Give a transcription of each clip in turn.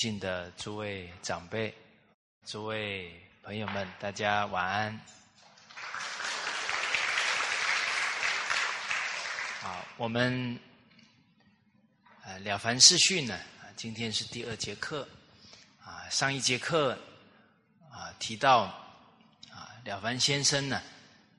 敬的诸位长辈、诸位朋友们，大家晚安。好，我们呃《了凡四训》呢，今天是第二节课啊。上一节课啊提到啊，了凡先生呢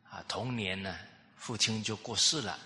啊童年呢，父亲就过世了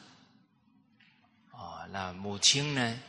啊，那母亲呢？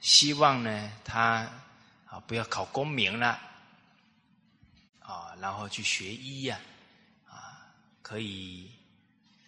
希望呢，他啊不要考功名了，啊，然后去学医呀，啊，可以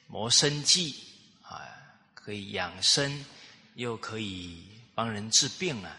谋生计啊，可以养生，又可以帮人治病啊，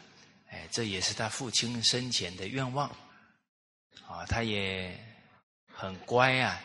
哎，这也是他父亲生前的愿望，啊，他也很乖啊，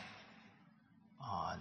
啊，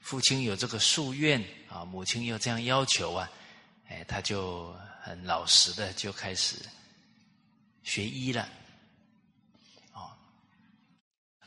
父亲有这个夙愿啊，母亲又这样要求啊，哎，他就。很老实的就开始学医了，哦，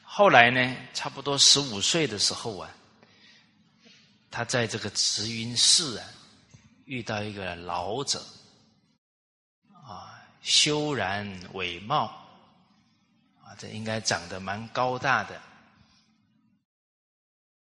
后来呢，差不多十五岁的时候啊，他在这个慈云寺啊，遇到一个老者，啊，修然伟貌，啊，这应该长得蛮高大的，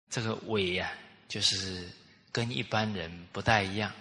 这个伟呀，就是跟一般人不太一样。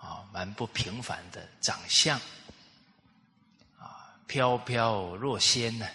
啊，蛮不平凡的长相，啊，飘飘若仙呢，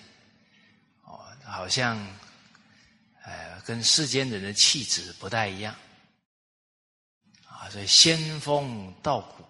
哦，好像，呃，跟世间人的气质不太一样，啊，所以仙风道骨，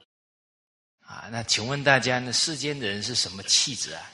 啊，那请问大家，那世间的人是什么气质啊？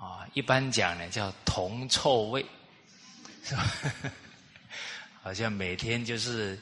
啊，一般讲呢，叫铜臭味，是吧？好像每天就是。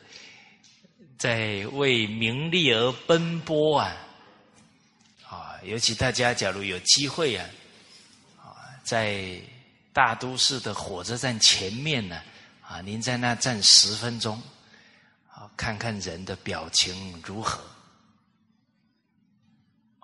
在为名利而奔波啊！啊，尤其大家假如有机会啊，啊，在大都市的火车站前面呢，啊，您在那站十分钟，啊，看看人的表情如何？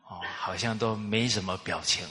哦，好像都没什么表情，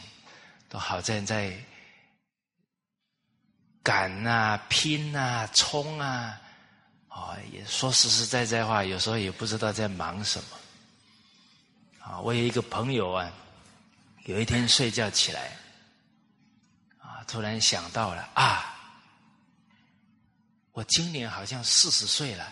都好像在赶啊、拼啊、冲啊。啊，也说实实在在话，有时候也不知道在忙什么。啊，我有一个朋友啊，有一天睡觉起来，啊，突然想到了啊，我今年好像四十岁了，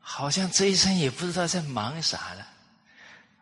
好像这一生也不知道在忙啥了。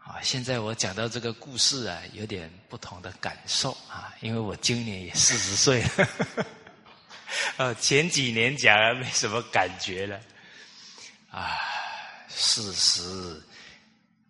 啊，现在我讲到这个故事啊，有点不同的感受啊，因为我今年也四十岁了。呃，前几年讲还没什么感觉了，啊，四十，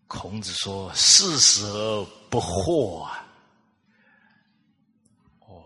孔子说四十而不惑啊，哦，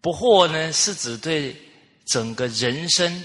不惑呢是指对整个人生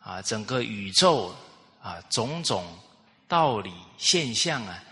啊，整个宇宙啊，种种道理现象啊，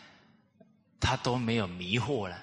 他都没有迷惑了，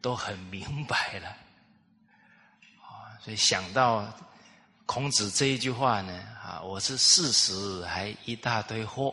都很明白了。所以想到孔子这一句话呢，啊，我是四十还一大堆货，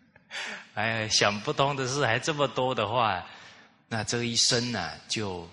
哎，想不通的事还这么多的话，那这一生呢就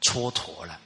蹉跎了，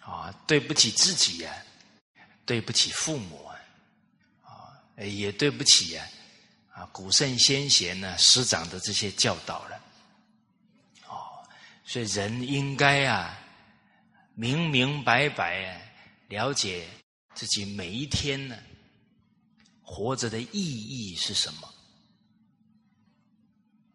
啊，对不起自己呀，对不起父母啊，啊，也对不起呀，啊，古圣先贤呢师长的这些教导了，哦，所以人应该啊。明明白白了解自己每一天呢活着的意义是什么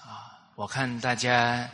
啊？我看大家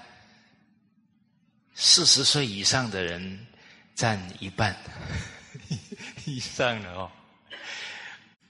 四十岁以上的人占一半 以上的哦。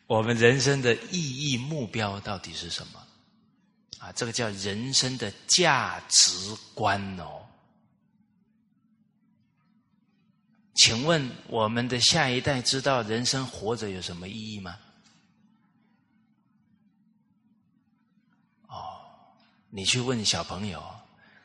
我们人生的意义目标到底是什么啊？这个叫人生的价值观哦。请问我们的下一代知道人生活着有什么意义吗？哦，你去问小朋友，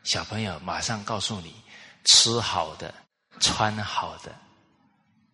小朋友马上告诉你：吃好的，穿好的，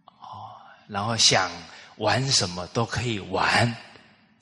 哦，然后想玩什么都可以玩，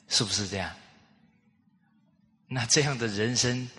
是不是这样？那这样的人生，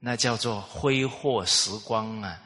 那叫做挥霍时光啊！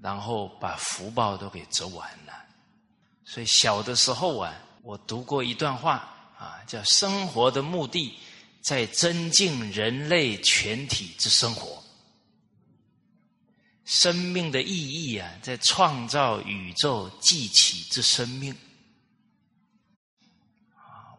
然后把福报都给折完了，所以小的时候啊，我读过一段话啊，叫“生活的目的在增进人类全体之生活。生命的意义啊，在创造宇宙记起之生命。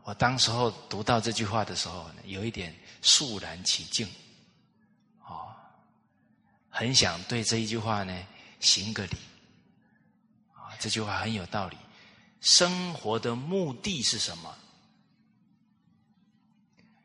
我当时候读到这句话的时候呢，有一点肃然起敬，啊，很想对这一句话呢行个礼。啊，这句话很有道理。生活的目的是什么？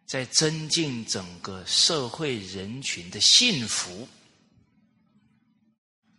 在增进整个社会人群的幸福。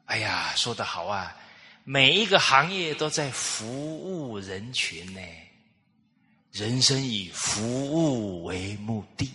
哎呀，说的好啊！每一个行业都在服务人群呢。人生以服务为目的。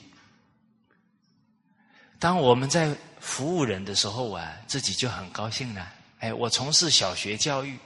当我们在服务人的时候啊，自己就很高兴了。哎，我从事小学教育，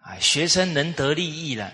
啊，学生能得利益了，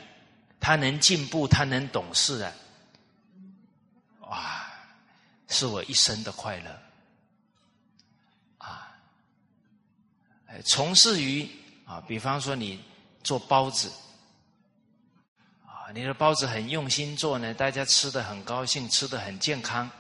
他能进步，他能懂事了，哇，是我一生的快乐。啊从事于啊，比方说你做包子，啊，你的包子很用心做呢，大家吃的很高兴，吃的很健康，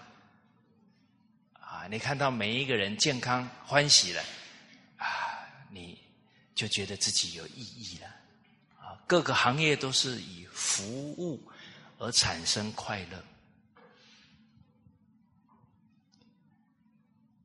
你看到每一个人健康欢喜了，啊，你就觉得自己有意义了，啊，各个行业都是以服务而产生快乐。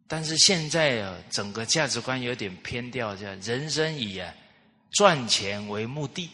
但是现在啊，整个价值观有点偏掉，叫人生以啊赚钱为目的。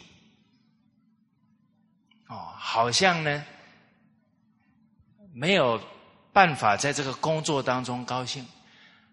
哦，好像呢没有办法在这个工作当中高兴，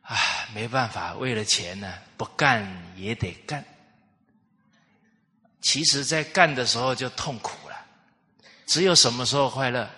啊，没办法，为了钱呢，不干也得干。其实，在干的时候就痛苦了，只有什么时候快乐？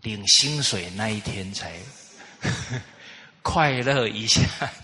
领薪水那一天才。快乐一下，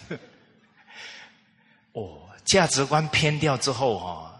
哦，价值观偏掉之后哈，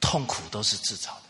痛苦都是自找的。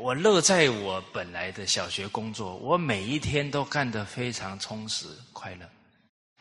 我乐在我本来的小学工作，我每一天都干得非常充实快乐。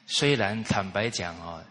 虽然坦白讲哦，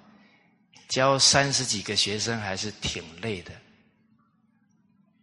教三十几个学生还是挺累的。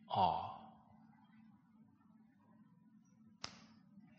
哦。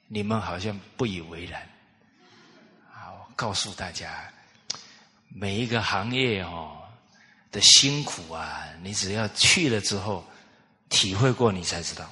你们好像不以为然，啊！我告诉大家，每一个行业哦的辛苦啊，你只要去了之后，体会过，你才知道。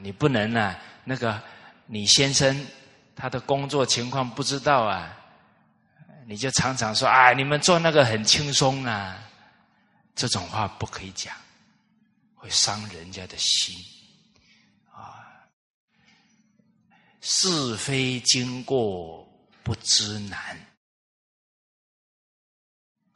你不能呢，那个你先生他的工作情况不知道啊，你就常常说啊，你们做那个很轻松啊，这种话不可以讲，会伤人家的心啊。是非经过不知难，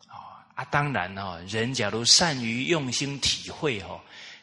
啊啊！当然哦，人假如善于用心体会哦，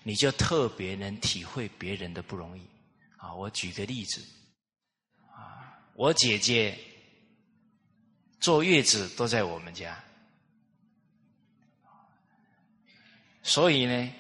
你就特别能体会别人的不容易啊。我举个例子，啊，我姐姐坐月子都在我们家，所以呢，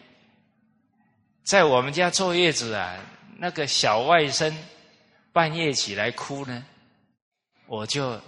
在我们家坐月子啊，那个小外甥。半夜起来哭呢，我就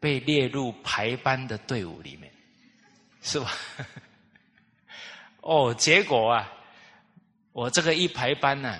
被列入排班的队伍里面，是吧？哦，结果啊，我这个一排班呢，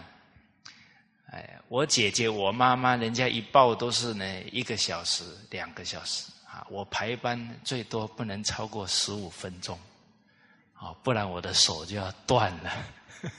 哎，我姐姐、我妈妈，人家一报都是呢一个小时、两个小时啊，我排班最多不能超过十五分钟，啊，不然我的手就要断了。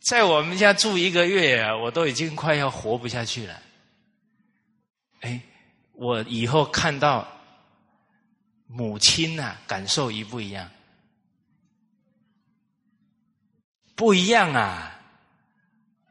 在我们家住一个月啊，我都已经快要活不下去了。哎，我以后看到母亲呐，感受一不一样？不一样啊！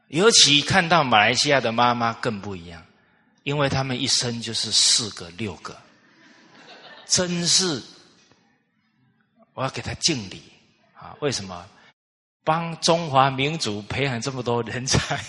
尤其看到马来西亚的妈妈更不一样，因为他们一生就是四个、六个，真是我要给他敬礼啊！为什么？帮中华民族培养这么多人才，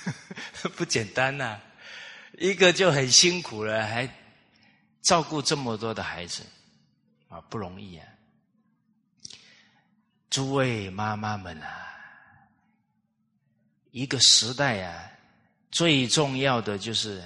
不简单呐！一个就很辛苦了，还照顾这么多的孩子，啊，不容易啊！诸位妈妈们啊，一个时代啊，最重要的就是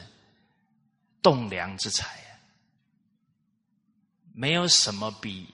栋梁之才啊，没有什么比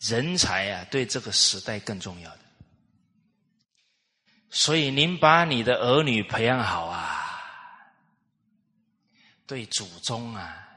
人才啊，对这个时代更重要的。所以，您把你的儿女培养好啊，对祖宗啊，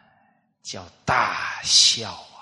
叫大孝啊。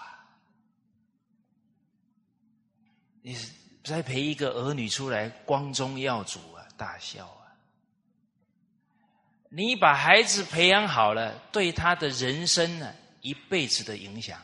你再陪一个儿女出来，光宗耀祖啊，大孝啊。你把孩子培养好了，对他的人生呢，一辈子的影响。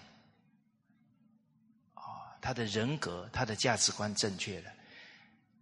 他的人格、他的价值观正确了，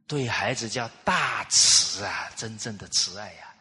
对孩子叫大慈啊，真正的慈爱呀，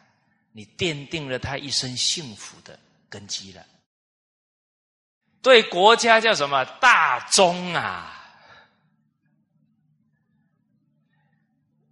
你奠定了他一生幸福的根基了。对国家叫什么大忠啊？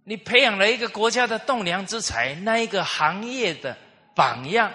你培养了一个国家的栋梁之才，那一个行业的榜样，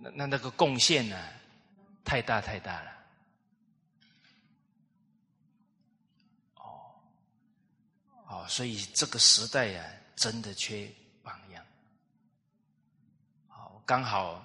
那那那个贡献呢，太大太大了。哦，哦所以这个时代呀，真的缺榜样。好，刚好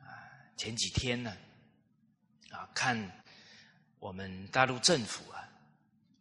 啊，前几天呢，啊，看我们大陆政府啊，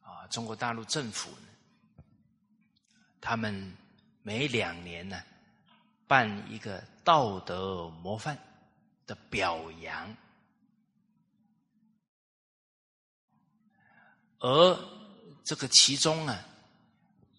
啊，中国大陆政府呢，他们每两年呢，办一个道德模范的表扬，而这个其中呢。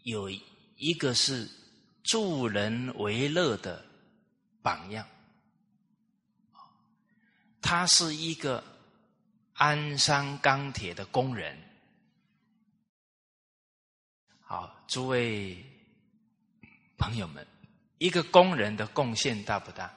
有一个是助人为乐的榜样，他是一个鞍山钢铁的工人。好，诸位朋友们，一个工人的贡献大不大？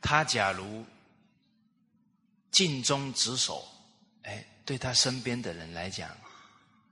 他假如尽忠职守，哎。对他身边的人来讲，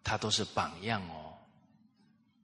他都是榜样哦。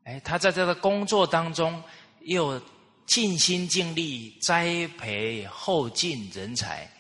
哎，他在这个工作当中又尽心尽力栽培后进人才，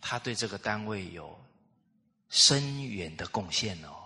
他对这个单位有深远的贡献哦。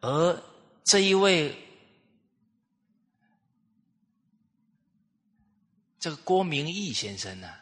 而这一位这个郭明义先生呢？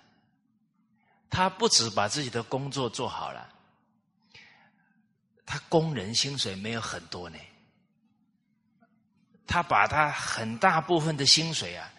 他不止把自己的工作做好了，他工人薪水没有很多呢。他把他很大部分的薪水啊，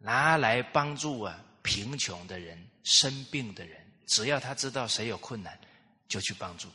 拿来帮助啊贫穷的人、生病的人，只要他知道谁有困难，就去帮助。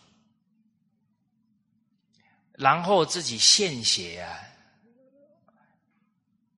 然后自己献血啊，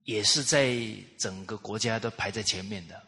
也是在整个国家都排在前面的。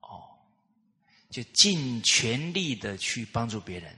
哦就尽全力的去帮助别人。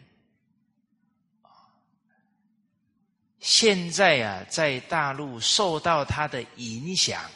现在啊，在大陆受到他的影响，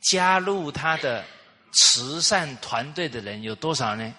加入他的慈善团队的人有多少呢？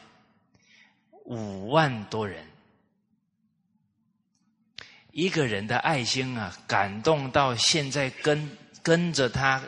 五万多人。一个人的爱心啊，感动到现在跟跟着他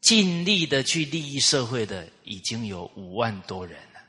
尽力的去利益社会的，已经有五万多人了。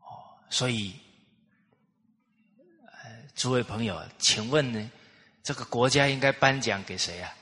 哦。所以，诸位朋友，请问呢，这个国家应该颁奖给谁啊？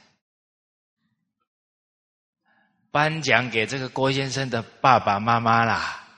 颁奖给这个郭先生的爸爸妈妈啦，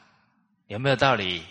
有没有道理？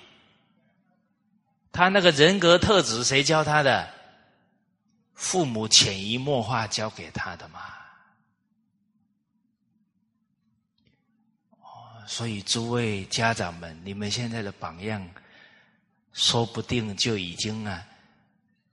他那个人格特质谁教他的？父母潜移默化教给他的嘛。哦，所以诸位家长们，你们现在的榜样。说不定就已经啊，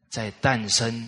在诞生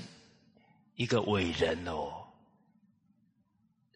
一个伟人哦，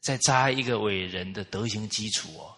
在扎一个伟人的德行基础哦，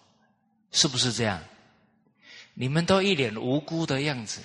是不是这样？你们都一脸无辜的样子，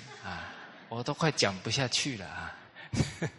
我都快讲不下去了啊！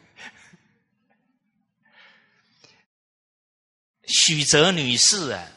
许哲女士啊，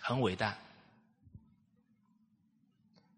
很伟大，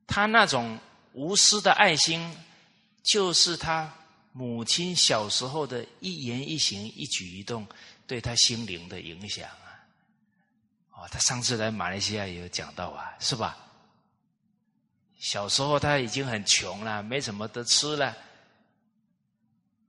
她那种无私的爱心。就是他母亲小时候的一言一行、一举一动，对他心灵的影响啊！哦，他上次来马来西亚也有讲到啊，是吧？小时候他已经很穷了，没什么得吃了，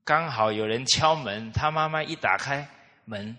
刚好有人敲门，他妈妈一打开门，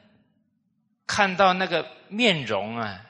看到那个面容啊，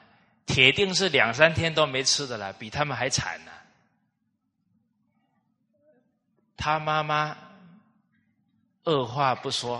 铁定是两三天都没吃的了，比他们还惨呢。他妈妈二话不说，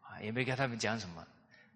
啊，也没跟他们讲什么，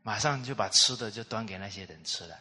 马上就把吃的就端给那些人吃了。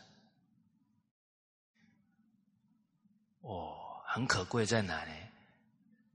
哦，很可贵在哪呢？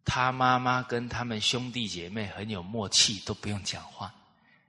他妈妈跟他们兄弟姐妹很有默契，都不用讲话，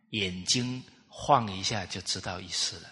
眼睛晃一下就知道意思了，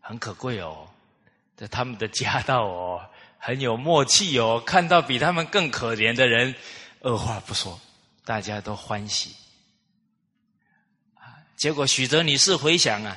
很可贵哦，在他们的家道哦，很有默契哦，看到比他们更可怜的人，二话不说，大家都欢喜。结果许哲女士回想啊，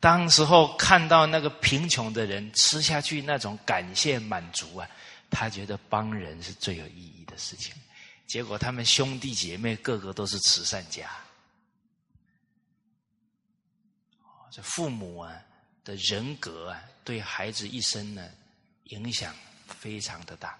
当时候看到那个贫穷的人吃下去那种感谢满足啊，他觉得帮人是最有意义的事情。结果他们兄弟姐妹个个都是慈善家，这父母啊的人格啊，对孩子一生呢影响非常的大。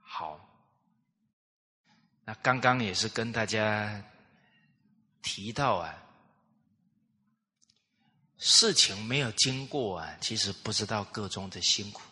好，那刚刚也是跟大家提到啊，事情没有经过啊，其实不知道个中的辛苦。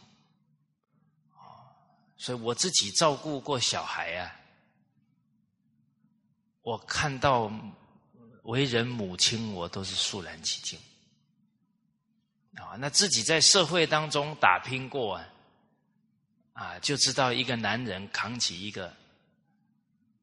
所以我自己照顾过小孩啊，我看到为人母亲，我都是肃然起敬啊。那自己在社会当中打拼过啊，啊，就知道一个男人扛起一个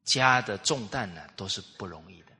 家的重担呢，都是不容易的。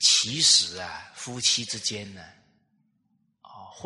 其实啊，夫妻之间呢，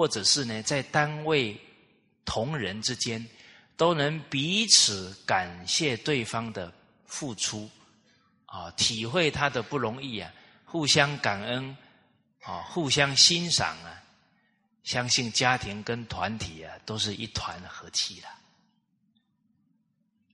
或者是呢，在单位同仁之间。都能彼此感谢对方的付出，啊，体会他的不容易啊，互相感恩，啊，互相欣赏啊，相信家庭跟团体啊都是一团和气的，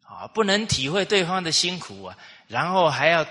啊，不能体会对方的辛苦啊，然后还要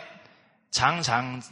常常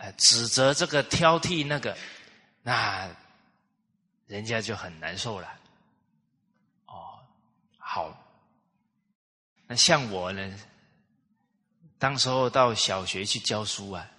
呃指责这个挑剔那个，那人家就很难受了。哦好，那像我呢？当时候到小学去教书啊，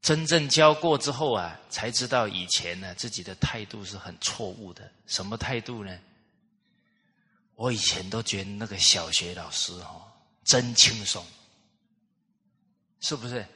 真正教过之后啊，才知道以前呢自己的态度是很错误的。什么态度呢？我以前都觉得那个小学老师哦，真轻松，是不是？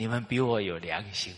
你们比我有良心。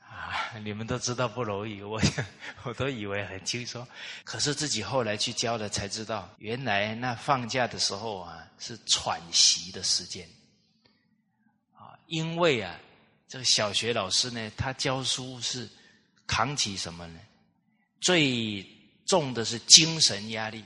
啊你们都知道不容易，我 我都以为很轻松，可是自己后来去教了才知道，原来那放假的时候啊是喘息的时间，啊，因为啊这个小学老师呢，他教书是扛起什么呢？最重的是精神压力，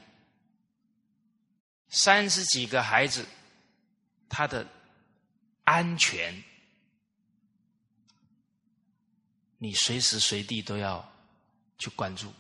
三十几个孩子，他的安全。你随时随地都要去关注。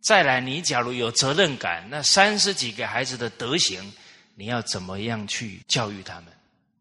再来，你假如有责任感，那三十几个孩子的德行，你要怎么样去教育他们？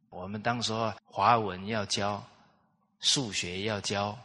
我们当时华文要教，数学要教，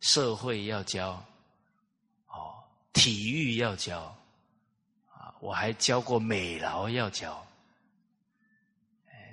社会要教，哦，体育要教，啊，我还教过美劳要教，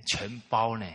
全包呢。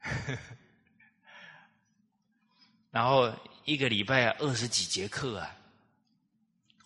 呵 呵然后一个礼拜二十几节课啊，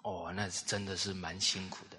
哦，那是真的是蛮辛苦的。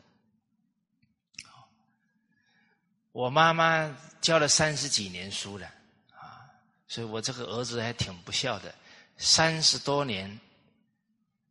我妈妈教了三十几年书了啊，所以我这个儿子还挺不孝的。三十多年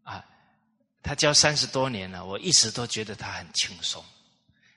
啊，他教三十多年了，我一直都觉得他很轻松，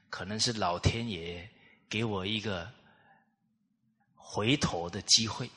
可能是老天爷给我一个回头的机会。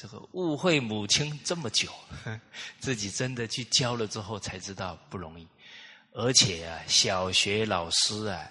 这个误会母亲这么久，自己真的去教了之后才知道不容易，而且啊，小学老师啊，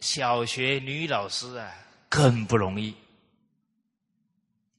小学女老师啊更不容易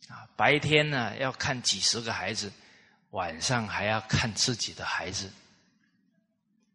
啊，白天呢要看几十个孩子，晚上还要看自己的孩子，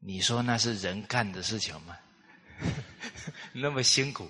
你说那是人干的事情吗？那么辛苦。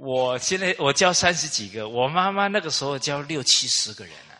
我现在我教三十几个，我妈妈那个时候教六七十个人呢，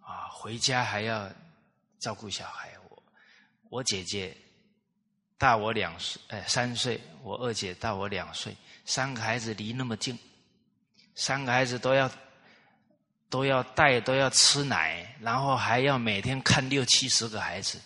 啊，回家还要照顾小孩，我我姐姐大我两岁，哎，三岁；我二姐大我两岁，三个孩子离那么近，三个孩子都要都要带，都要吃奶，然后还要每天看六七十个孩子。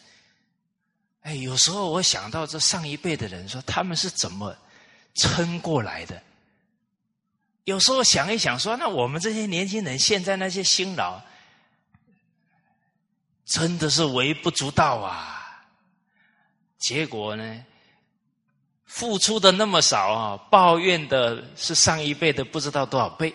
哎，有时候我想到这上一辈的人，说他们是怎么撑过来的？有时候想一想，说那我们这些年轻人，现在那些辛劳，真的是微不足道啊！结果呢，付出的那么少啊，抱怨的是上一辈的不知道多少倍。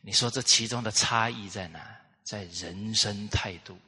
你说这其中的差异在哪？在人生态度。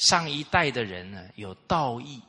上一代的人呢，有道义，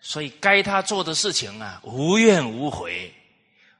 所以该他做的事情啊，无怨无悔。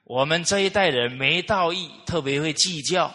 我们这一代人没道义，特别会计较，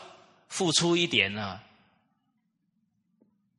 付出一点呢，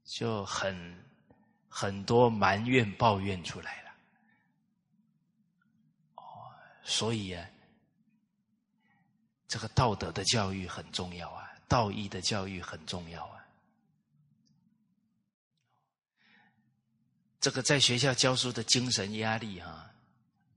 就很很多埋怨抱怨出来了。哦，所以啊，这个道德的教育很重要啊，道义的教育很重要啊。这个在学校教书的精神压力哈，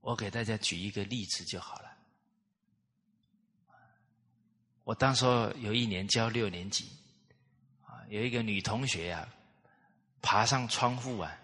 我给大家举一个例子就好了。我当时有一年教六年级，啊，有一个女同学呀，爬上窗户啊，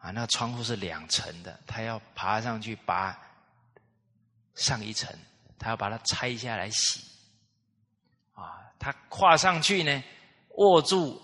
啊，那窗户是两层的，她要爬上去拔上一层，她要把它拆下来洗，啊，她跨上去呢，握住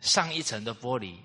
上一层的玻璃，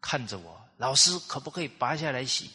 看着我。老师可不可以拔下来洗？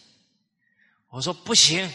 我说不行。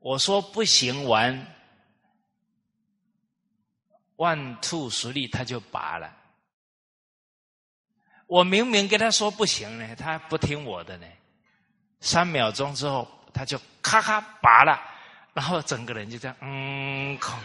我说不行，完，one two 实力他就拔了。我明明跟他说不行呢，他不听我的呢。三秒钟之后，他就咔咔拔了，然后整个人就这样，嗯，空。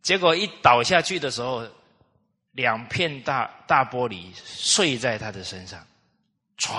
结果一倒下去的时候。两片大大玻璃碎在他的身上，唰！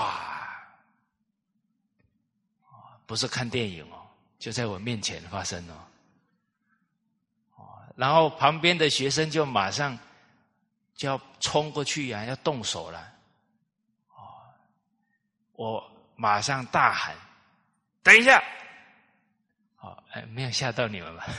不是看电影哦，就在我面前发生哦。然后旁边的学生就马上就要冲过去呀，要动手了。哦，我马上大喊：“等一下！”哦，哎，没有吓到你们吧？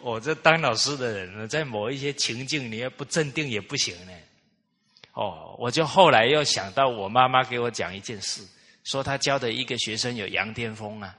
我这当老师的人呢，在某一些情境，你要不镇定也不行呢。哦，我就后来又想到我妈妈给我讲一件事，说她教的一个学生有羊癫疯啊，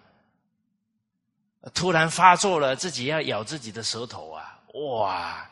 突然发作了，自己要咬自己的舌头啊，哇，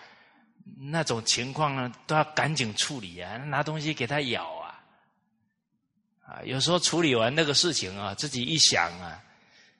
那种情况呢，都要赶紧处理啊，拿东西给他咬啊，啊，有时候处理完那个事情啊，自己一想啊，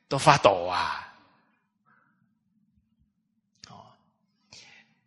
都发抖啊。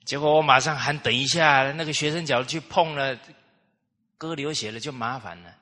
结果我马上喊等一下，那个学生脚去碰了，割流血了就麻烦了。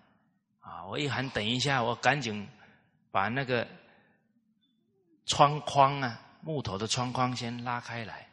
啊！我一喊等一下，我赶紧把那个窗框啊，木头的窗框先拉开来，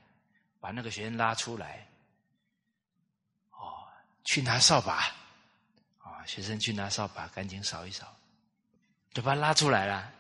把那个学生拉出来。哦，去拿扫把。啊，学生去拿扫把，赶紧扫一扫，就把他拉出来了。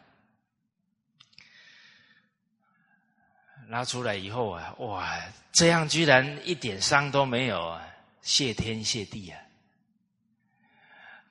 拉出来以后啊，哇，这样居然一点伤都没有啊！谢天谢地啊！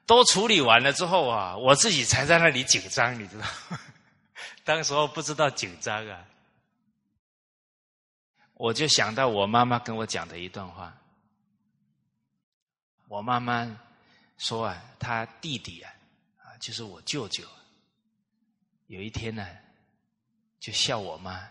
都处理完了之后啊，我自己才在那里紧张，你知道？当时候不知道紧张啊，我就想到我妈妈跟我讲的一段话。我妈妈说啊，她弟弟啊，啊，就是我舅舅，有一天呢，就笑我妈。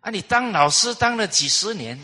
啊！你当老师当了几十年，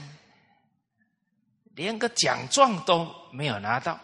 连个奖状都没有拿到，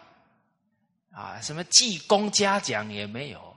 啊，什么记功嘉奖也没有，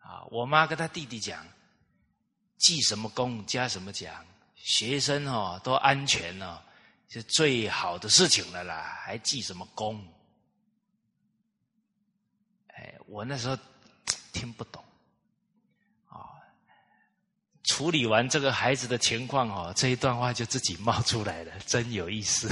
啊！我妈跟他弟弟讲，记什么功加什么奖，学生哦都安全哦，是最好的事情了啦，还记什么功？哎，我那时候听不懂。处理完这个孩子的情况哦，这一段话就自己冒出来了，真有意思，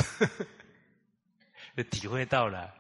就 体会到了。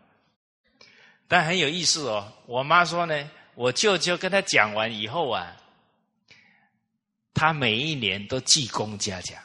但很有意思哦，我妈说呢，我舅舅跟他讲完以后啊，他每一年都记功嘉奖。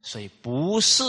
所以不是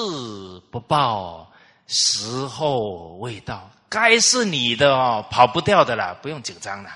不报，时候未到，该是你的哦，跑不掉的啦，不用紧张了。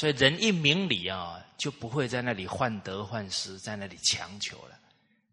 所以人一明理啊，就不会在那里患得患失，在那里强求了。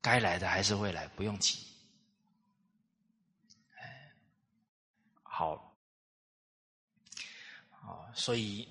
该来的还是会来，不用急。好，哦，所以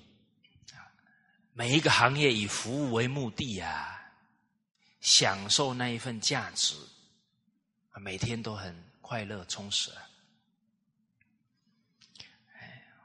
每一个行业以服务为目的啊，享受那一份价值，每天都很快乐充实。哎，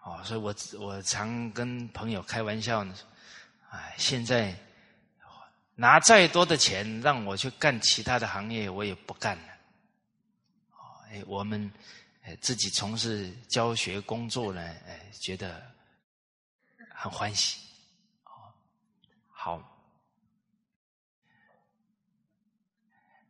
哦，所以我我常跟朋友开玩笑呢，哎，现在。拿再多的钱让我去干其他的行业，我也不干了。哦哎，我们自己从事教学工作呢，哎，觉得很欢喜。哦好，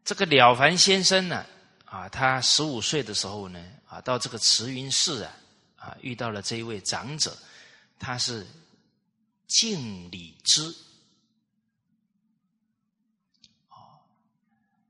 这个了凡先生呢，啊，他十五岁的时候呢，啊，到这个慈云寺啊，啊，遇到了这一位长者，他是敬礼之。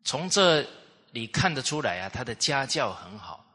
从这里看得出来啊，他的家教很好，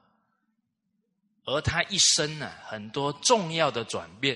而他一生呢，很多重要的转变，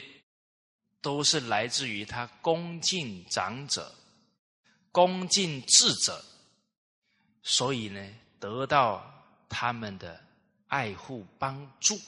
都是来自于他恭敬长者、恭敬智者，所以呢，得到他们的爱护帮助。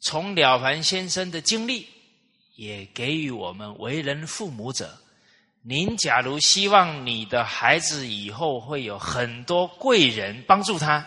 从了凡先生的经历，也给予我们为人父母者。您假如希望你的孩子以后会有很多贵人帮助他，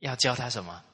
要教他什么？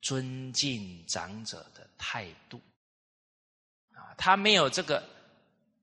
尊敬长者的态度啊！他没有这个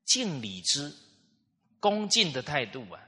敬礼之恭敬的态度啊，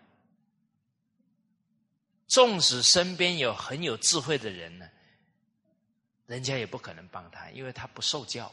纵使身边有很有智慧的人呢，人家也不可能帮他，因为他不受教。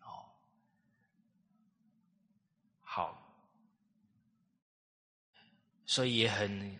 哦好，所以也很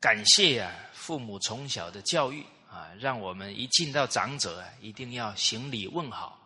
感谢啊，父母从小的教育啊，让我们一见到长者啊，一定要行礼问好，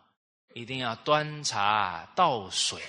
一定要端茶倒水，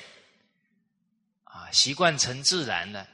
啊，习惯成自然了。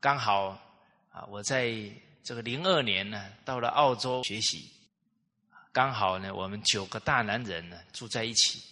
刚好啊，我在这个零二年呢，到了澳洲学习，刚好呢，我们九个大男人呢住在一起。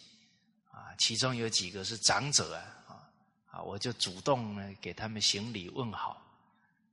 啊其中有几个是长者啊，啊啊，我就主动呢给他们行礼问好，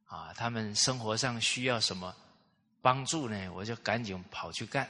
啊，他们生活上需要什么帮助呢，我就赶紧跑去干，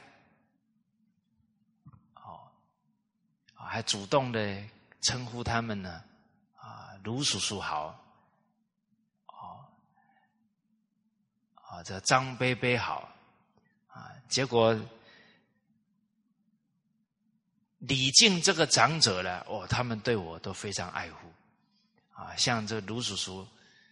哦，还主动的称呼他们呢，啊，卢叔叔好，哦，啊，这张贝贝好，啊，结果。李靖这个长者呢，哦，他们对我都非常爱护，啊，像这卢叔叔，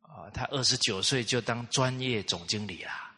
啊，他二十九岁就当专业总经理啦，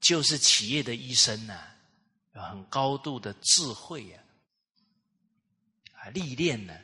就是企业的医生呢，有很高度的智慧呀，啊，历练呢，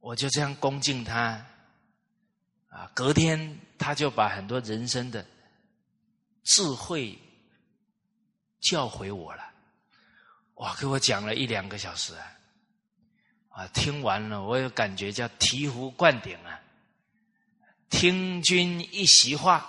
我就这样恭敬他，啊，隔天他就把很多人生的智慧。教诲我了，哇！给我讲了一两个小时啊，啊！听完了，我有感觉叫醍醐灌顶啊。听君一席话，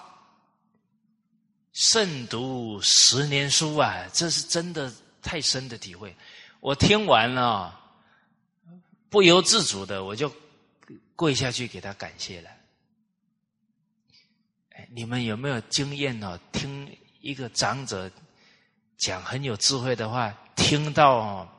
胜读十年书啊！这是真的太深的体会。我听完了，不由自主的我就跪下去给他感谢了。你们有没有经验呢？听一个长者。讲很有智慧的话，听到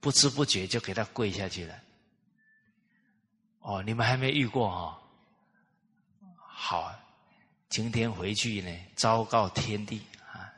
不知不觉就给他跪下去了。哦，你们还没遇过哦？好，今天回去呢，昭告天地啊，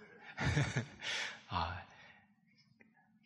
啊，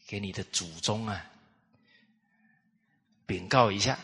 给你的祖宗啊禀告一下，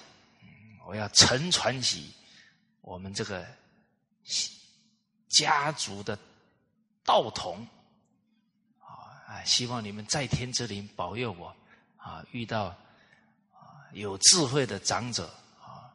我要承传起我们这个家族的道统。啊，希望你们在天之灵保佑我，啊，遇到啊有智慧的长者啊，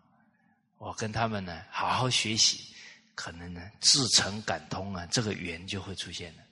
我跟他们呢好好学习，可能呢自成感通啊，这个缘就会出现了。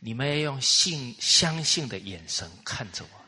你们要用信相信的眼神看着我，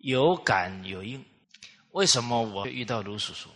有感有应。为什么我遇到卢叔叔？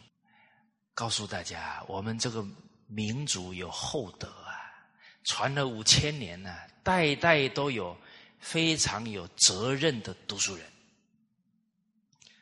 告诉大家，我们这个民族有厚德啊，传了五千年呢，代代都有非常有责任的读书人。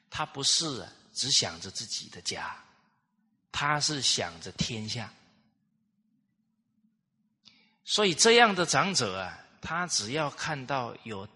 他不是只想着自己的家，他是想着天下。所以这样的长者啊，他只要看到有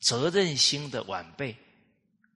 责任心的晚辈，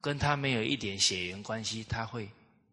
跟他没有一点血缘关系，他会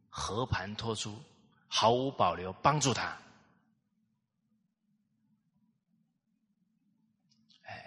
和盘托出，毫无保留帮助他。哎，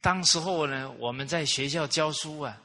当时候呢，我们在学校教书啊，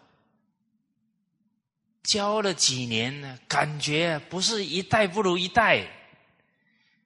教了几年呢，感觉不是一代不如一代。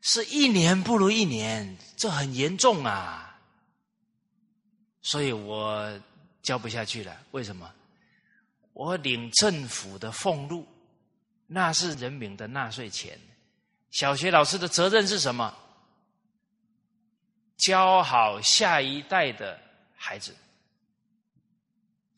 是一年不如一年，这很严重啊！所以我教不下去了。为什么？我领政府的俸禄，那是人民的纳税钱。小学老师的责任是什么？教好下一代的孩子，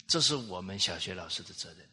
这是我们小学老师的责任。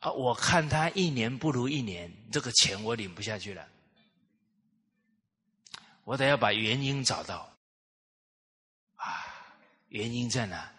啊，我看他一年不如一年，这个钱我领不下去了。我得要把原因找到，啊，原因在哪？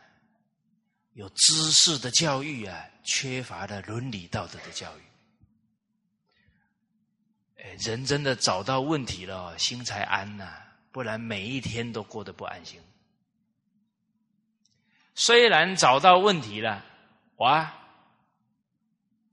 有知识的教育啊，缺乏了伦理道德的教育。人真的找到问题了，心才安呐，不然每一天都过得不安心。虽然找到问题了，哇，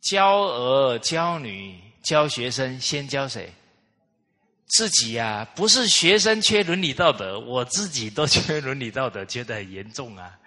教儿教女教学生，先教谁？自己呀，不是学生缺伦理道德，我自己都 缺伦理道德，觉得很严重啊。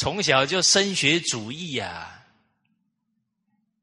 从小就升学主义呀，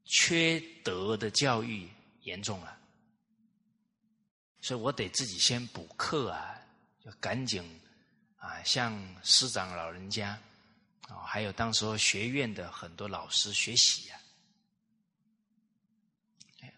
缺德的教育严重了，所以我得自己先补课啊，就赶紧啊，向师长老人家啊，还有当时候学院的很多老师学习呀。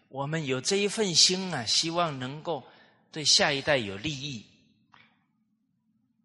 我们有这一份心啊，希望能够。对下一代有利益，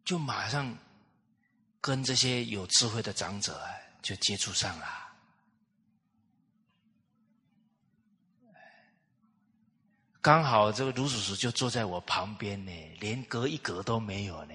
就马上跟这些有智慧的长者就接触上了。刚好这个卢叔叔就坐在我旁边呢，连隔一格都没有呢，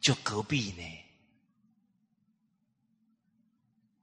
就隔壁呢。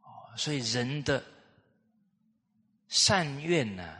哦，所以人的善愿呢，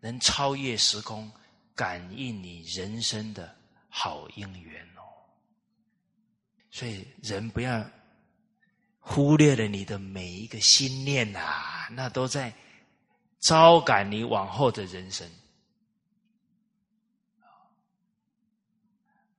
能超越时空。感应你人生的好姻缘，所以人不要忽略了你的每一个心念呐，那都在招感你往后的人生。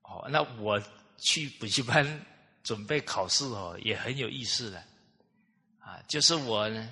哦，那我去补习班准备考试哦，也很有意思的啊，就是我呢。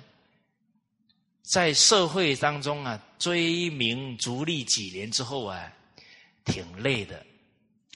在社会当中啊，追名逐利几年之后啊，挺累的，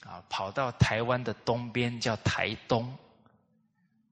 啊，跑到台湾的东边叫台东，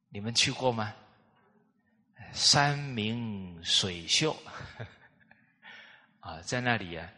你们去过吗？山明水秀，啊，在那里啊，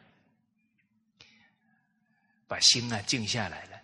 把心啊静下来了，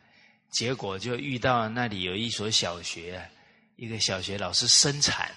结果就遇到那里有一所小学，一个小学老师生产。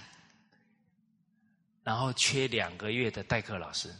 然后缺两个月的代课老师，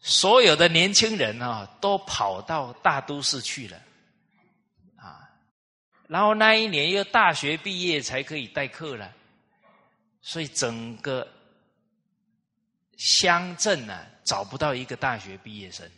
所有的年轻人啊都跑到大都市去了，啊，然后那一年又大学毕业才可以代课了，所以整个乡镇呢找不到一个大学毕业生，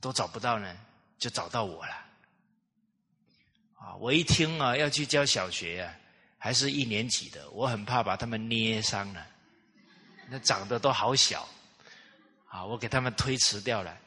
都找不到呢，就找到我了，啊，我一听啊要去教小学啊。还是一年级的，我很怕把他们捏伤了。那长得都好小，啊，我给他们推迟掉了。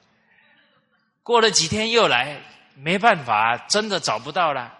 过了几天又来，没办法，真的找不到了。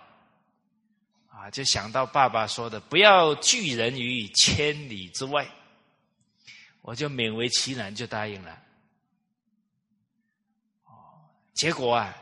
啊，就想到爸爸说的“不要拒人于千里之外”，我就勉为其难就答应了。哦，结果啊，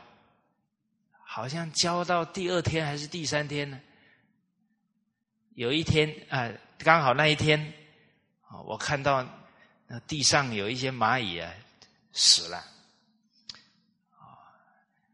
好像教到第二天还是第三天呢。有一天啊，刚好那一天，我看到那地上有一些蚂蚁啊，死了。啊，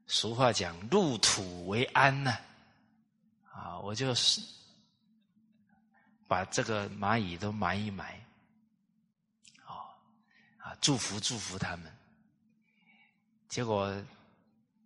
俗话讲“入土为安”呐，啊，我就是把这个蚂蚁都埋一埋，啊，啊，祝福祝福他们。结果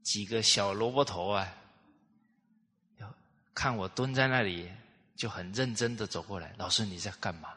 几个小萝卜头啊，看我蹲在那里，就很认真的走过来。老师你在干嘛？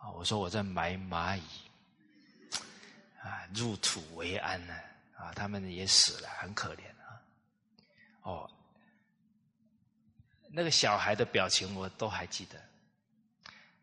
啊，我说我在埋蚂蚁，啊，入土为安呢，啊，他们也死了，很可怜啊。哦，那个小孩的表情我都还记得，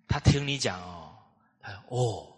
他听你讲哦，他哦，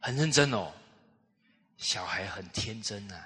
很认真哦，小孩很天真呐，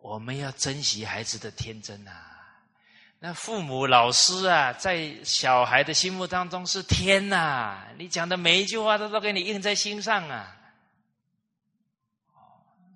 我们要珍惜孩子的天真呐。那父母、老师啊，在小孩的心目当中是天呐！你讲的每一句话，他都给你印在心上啊。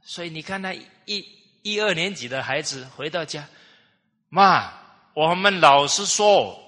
所以你看，那一一二年级的孩子回到家，妈，我们老师说，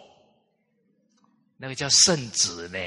那个叫圣旨呢。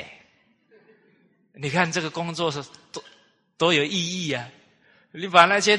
你看这个工作是多多有意义啊！你把那些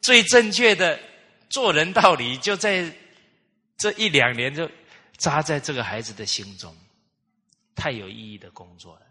最正确的做人道理，就在。这一两年就扎在这个孩子的心中，太有意义的工作了。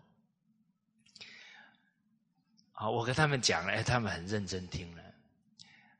好，我跟他们讲了，哎，他们很认真听了。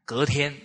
隔天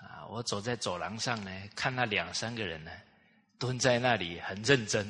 啊，我走在走廊上呢，看那两三个人呢，蹲在那里很认真，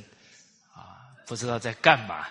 啊，不知道在干嘛，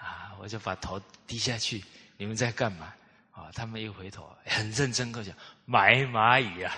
啊，我就把头低下去，你们在干嘛？啊，他们一回头，很认真跟我讲，埋蚂蚁啊。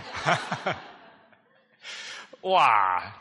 哇，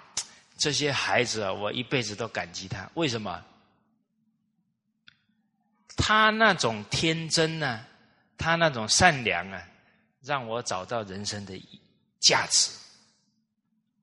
这些孩子啊，我一辈子都感激他。为什么？他那种天真呢，他那种善良啊，让我找到人生的价值。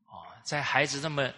哦，在孩子那么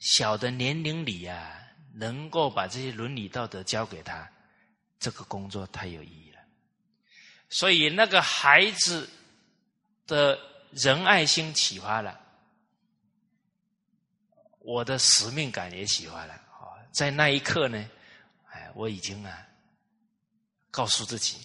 小的年龄里啊，能够把这些伦理道德教给他，这个工作太有意义了。所以那个孩子的仁爱心启发了。我的使命感也喜欢了啊！在那一刻呢，哎，我已经啊，告诉自己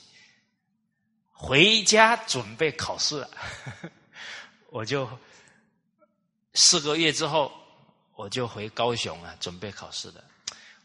回家准备考试了。我就四个月之后，我就回高雄啊，准备考试了。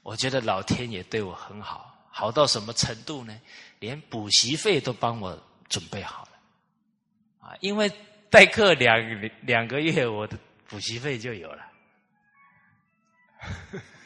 我觉得老天爷对我很好，好到什么程度呢？连补习费都帮我准备好了啊！因为代课两两个月，我的补习费就有了。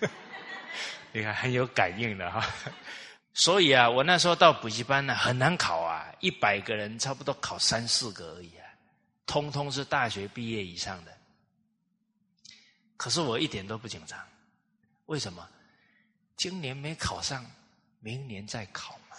你看很有感应的哈，所以啊，我那时候到补习班呢很难考啊，一百个人差不多考三四个而已啊，通通是大学毕业以上的。可是我一点都不紧张，为什么？今年没考上，明年再考嘛；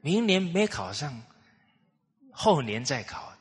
明年没考上，后年再考，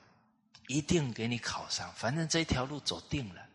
一定给你考上。反正这条路走定了。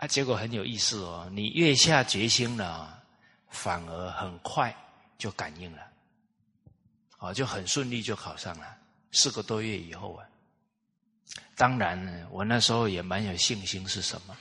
啊，结果很有意思哦！你越下决心了，反而很快就感应了，哦，就很顺利就考上了。四个多月以后啊，当然，我那时候也蛮有信心，是什么？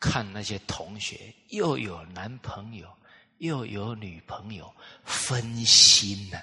看那些同学又有男朋友又有女朋友，分心呢。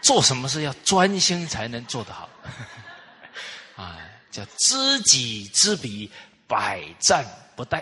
做什么事要专心才能做得好，啊。叫知己知彼，百战不殆。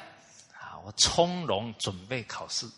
啊，我从容准备考试。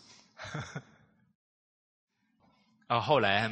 啊，后来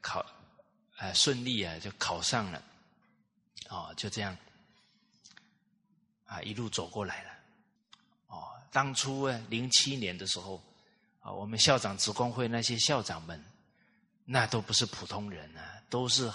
考，啊顺利啊，就考上了。哦，就这样，啊，一路走过来了。哦，当初啊，零七年的时候，啊，我们校长职工会那些校长们，那都不是普通人啊，都是。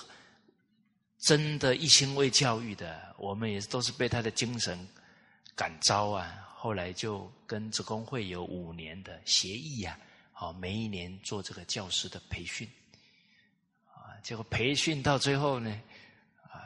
真的一心为教育的，我们也都是被他的精神感召啊。后来就跟职工会有五年的协议呀，好，每一年做这个教师的培训啊。结果培训到最后呢，啊，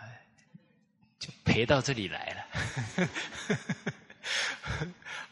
就陪到这里来了。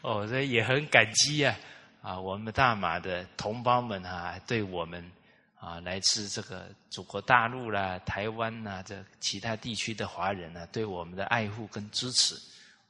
哦，这也很感激啊啊，我们大马的同胞们啊，对我们。啊，来自这个祖国大陆啦、台湾呐，这其他地区的华人呢，对我们的爱护跟支持，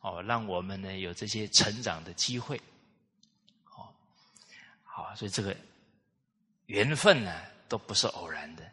哦，让我们呢有这些成长的机会，哦好，所以这个缘分呢，都不是偶然的。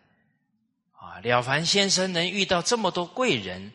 啊，了凡先生能遇到这么多贵人，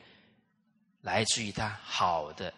来自于他好的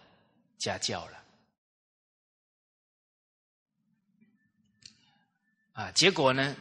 家教了。啊，结果呢，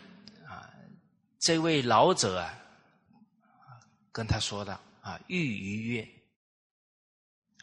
这位老者啊，跟他说道：“啊，欲于悦。”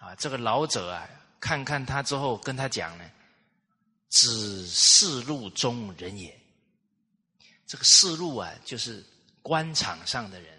啊，这个老者啊，看看他之后，跟他讲呢：“指世路中人也。”这个世路啊，就是官场上的人。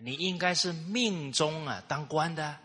你应该是命中啊当官的，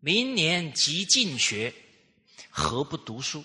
明年即进学，何不读书？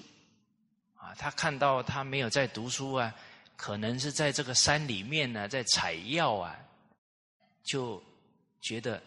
啊他看到他没有在读书啊，可能是在这个山里面呢，在采药啊，就觉得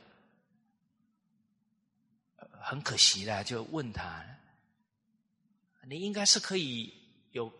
很可惜了，就问他：“你应该是可以有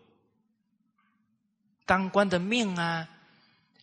当官的命啊，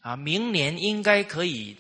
啊，明年应该可以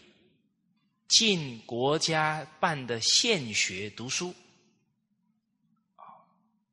进国家办的县学读书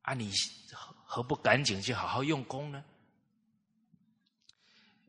啊，你。”何不赶紧去好好用功呢？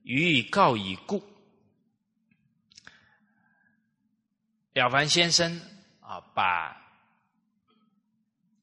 予以告以故。了凡先生啊，把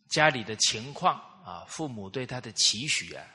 家里的情况啊，父母对他的期许啊，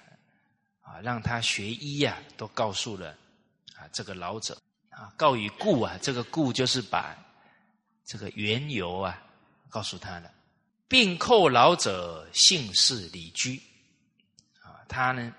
啊，让他学医呀，都告诉了啊这个老者啊，告以故啊，这个故就是把这个缘由啊告诉他了，并叩老者姓氏礼居啊。他呢，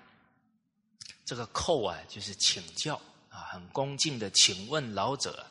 这个叩啊，就是请教啊，很恭敬的请问老者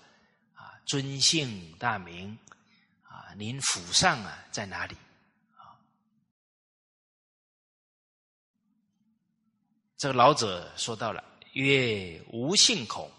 啊，尊姓大名啊，您府上啊在哪里啊？这个老者说到了，曰：吾姓孔，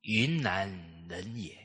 云南人也，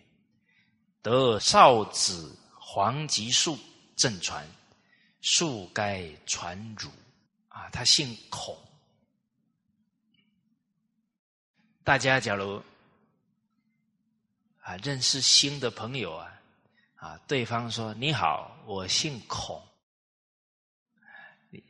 得少子黄吉树正传，树该传汝。啊，他姓孔。大家假如啊认识新的朋友啊，啊，对方说你好，我姓孔，你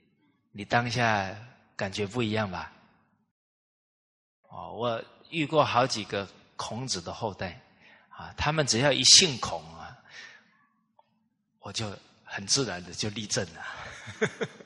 你当下感觉不一样吧？哦，我遇过好几个孔子的后代啊，他们只要一姓孔啊，我就很自然的就立正了。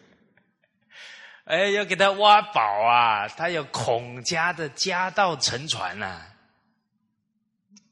哎，要给他挖宝啊！他有孔家的家道沉传呐，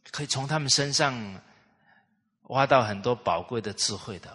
可以从他们身上挖到很多宝贵的智慧的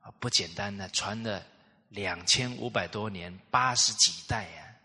啊，不简单的，传了两千五百多年，八十几代呀，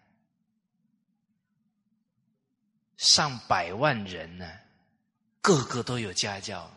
上百万人呢，个个都有家教，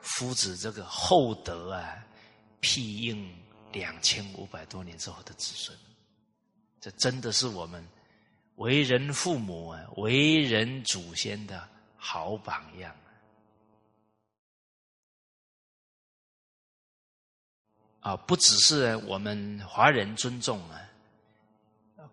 夫子这个厚德啊，庇应。两千五百多年之后的子孙，这真的是我们为人父母啊、为人祖先的好榜样啊！不只是我们华人尊重啊，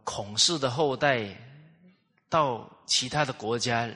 孔氏的后代到其他的国家，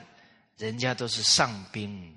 人家都是上宾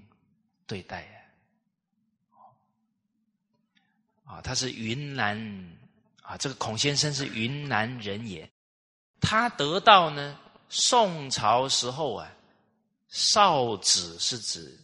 对待啊。啊，他是云南啊，这个孔先生是云南人也。他得到呢，宋朝时候啊，少子是指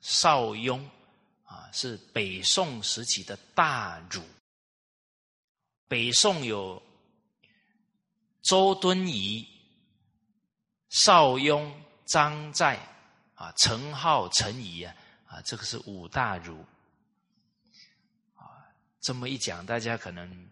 邵雍啊，是北宋时期的大儒。北宋有周敦颐、邵雍、张载啊，陈浩、陈颐啊，啊，这个是五大儒。这么一讲，大家可能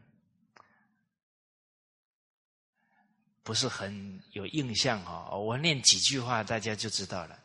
不是很有印象哈。我念几句话，大家就知道了：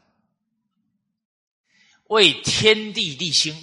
为天地立心，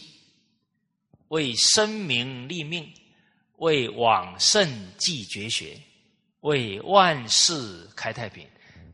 为生民立命，为往圣继绝学，为万世开太平。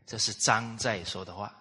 这是张载说的话。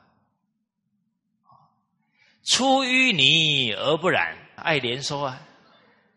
出淤泥而不染，爱莲说啊。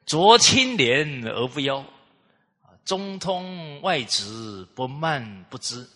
濯清涟而不妖，中通外直不蔓不枝，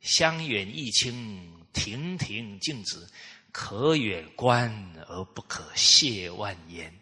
香远益清亭亭净植，可远观而不可亵玩焉。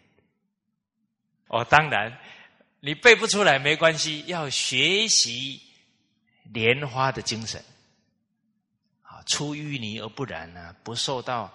哦，当然，你背不出来没关系，要学习莲花的精神。啊，出淤泥而不染呢，不受到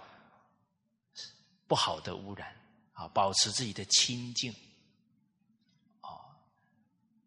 不好的污染。啊，保持自己的清净。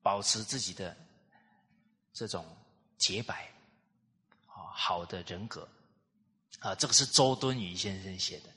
保持自己的这种洁白。啊，好的人格。啊，这个是周敦颐先生写的。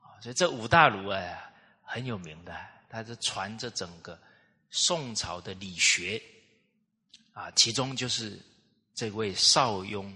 啊，所以这五大儒啊，很有名的，他是传着整个宋朝的理学。啊，其中就是这位邵雍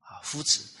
啊夫子，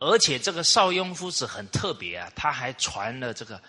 而且这个邵雍夫子很特别啊，他还传了这个《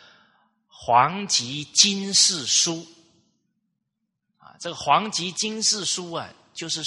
黄极经世书》啊，这个《黄极经世书》啊，就是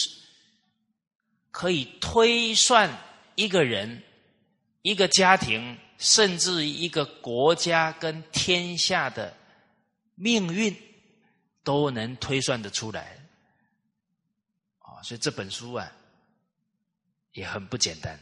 可以推算一个人、一个家庭，甚至一个国家跟天下的命运。都能推算的出来，啊，所以这本书啊也很不简单，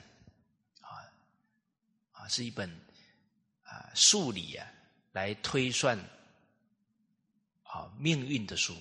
啊啊，是一本啊数理啊来推算啊命运的书，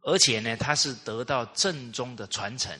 而且呢，它是得到正宗的传承，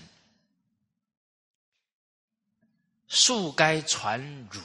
数该传汝。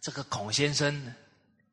这个孔先生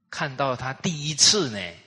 看到他第一次呢，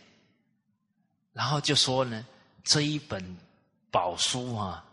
然后就说呢：“这一本宝书啊，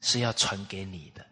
是要传给你的。”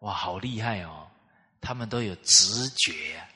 哇，好厉害哦！他们都有直觉呀，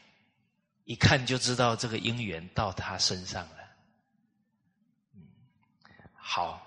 一看就知道这个姻缘到他身上了。好。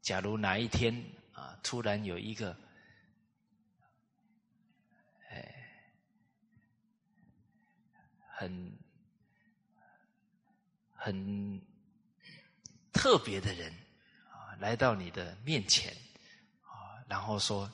假如哪一天啊，突然有一个。哎很很特别的人啊，来到你的面前，然后说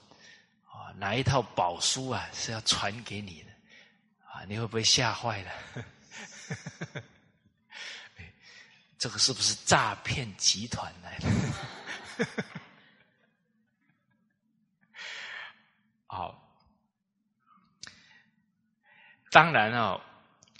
啊，哪一套宝书啊是要传给你的啊？你会不会吓坏了？这个是不是诈骗集团来的？好，当然啊。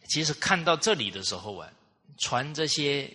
其实看到这里的时候啊，传这些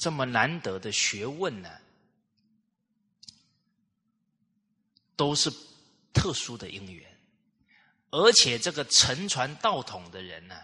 这么难得的学问呢，都是特殊的因缘，而且这个承传道统的人呢，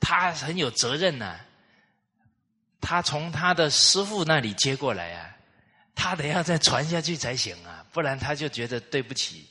他很有责任呢，他从他的师傅那里接过来啊，他得要再传下去才行啊，不然他就觉得对不起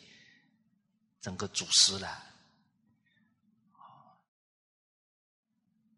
整个祖师了。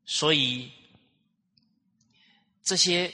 所以，这些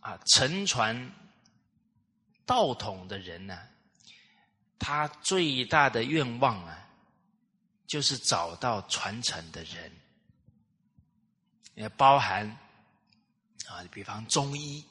啊承传道统的人呢，他最大的愿望啊，就是找到传承的人，也包含啊，比方中医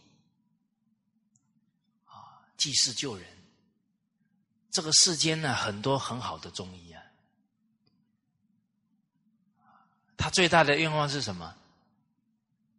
啊，济世救人。这个世间呢，很多很好的中医啊。他最大的愿望是什么？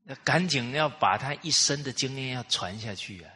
要赶紧要把他一生的经验要传下去啊！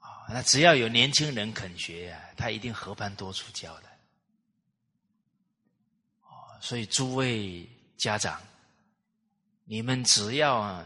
啊，那只要有年轻人肯学呀，他一定和盘多出教的。所以诸位家长，你们只要啊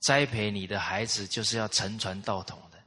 栽培你的孩子，就是要承传道统的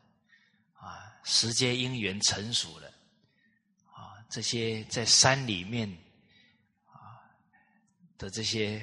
啊，时节因缘成熟了。啊这些在山里面啊的这些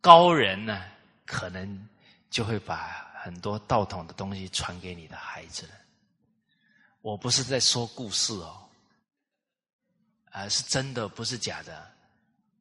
高人呢，可能就会把很多道统的东西传给你的孩子。我不是在说故事哦，啊，是真的，不是假的。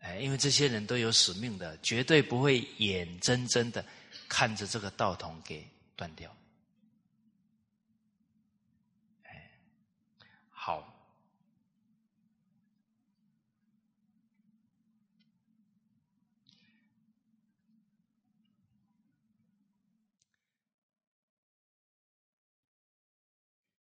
哎，因为这些人都有使命的，绝对不会眼睁睁的看着这个道统给断掉。好，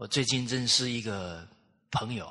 我最近认识一个朋友，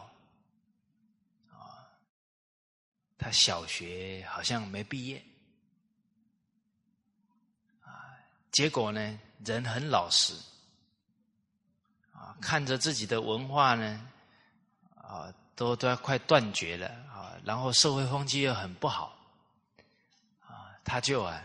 啊，他小学好像没毕业，啊，结果呢，人很老实，啊，看着自己的文化呢，啊，都都要快断绝了啊，然后社会风气又很不好，啊，他就啊，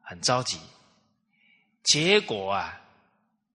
很着急。结果啊，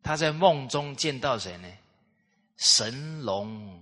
他在梦中见到谁呢？神龙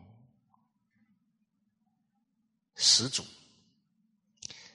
始祖，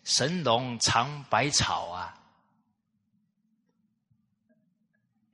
神龙尝百草啊！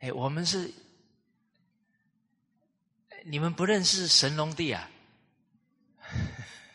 哎，我们是你们不认识神龙帝啊？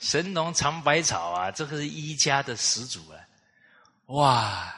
神农尝百草啊，这个是一家的始祖啊！哇，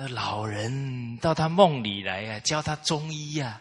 那老人到他梦里来呀，教他中医呀。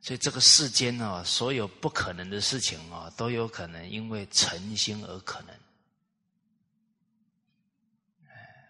所以这个世间哦，所有不可能的事情哦，都有可能因为诚心而可能。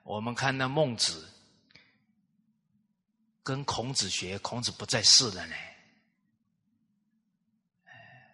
我们看那孟子跟孔子学，孔子不在世了呢。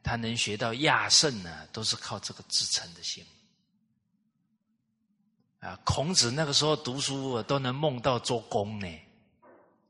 他能学到亚圣呢，都是靠这个至诚的心。啊，孔子那个时候读书都能梦到周公呢，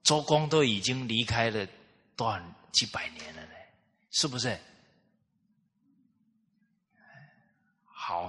周公都已经离开了段几百年了呢，是不是？好，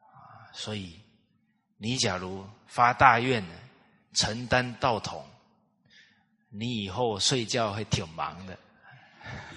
啊，所以。你假如发大愿，承担道统，你以后睡觉会挺忙的。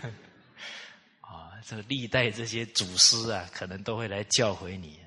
啊，这个历代这些祖师啊，可能都会来教诲你。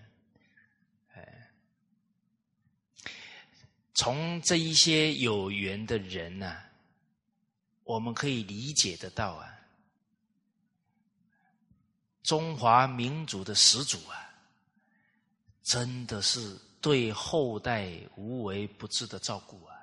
哎，从这一些有缘的人呢，我们可以理解得到啊，中华民族的始祖啊，真的是。对后代无微不至的照顾啊，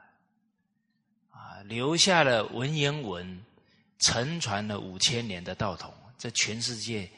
啊，留下了文言文，承传了五千年的道统，在全世界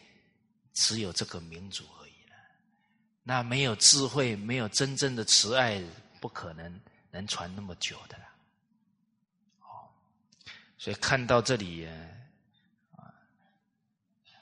只有这个民族而已了。那没有智慧，没有真正的慈爱，不可能能传那么久的了。哦，所以看到这里啊，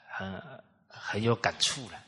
很很有感触了。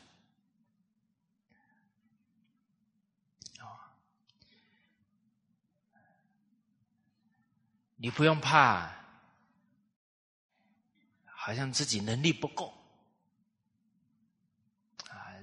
你不用怕，好像自己能力不够啊！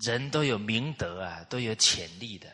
人都有明德啊，都有潜力的。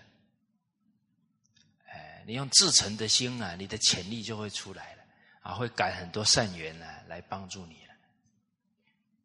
哎，你用至诚的心啊，你的潜力就会出来了啊，会感很多善缘呢，来帮助你了。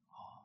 哦，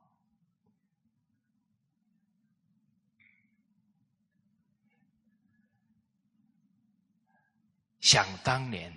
想当年，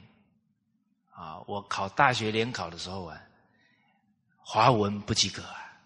啊，我考大学联考的时候啊，华文不及格啊，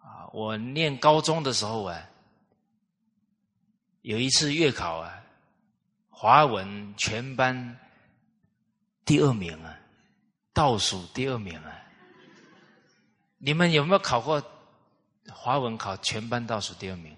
啊，我念高中的时候啊，有一次月考啊，华文全班第二名啊，倒数第二名啊，你们有没有考过华文考全班倒数第二名？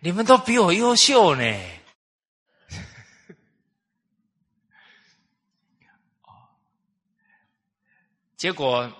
你们都比我优秀呢，结果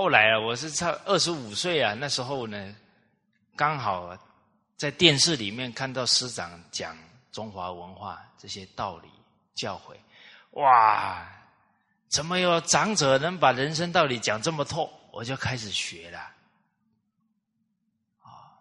后来啊，我是差二十五岁啊，那时候呢，刚好在电视里面看到师长讲中华文化这些道理教诲，哇，怎么有长者能把人生道理讲这么透？我就开始学了。啊，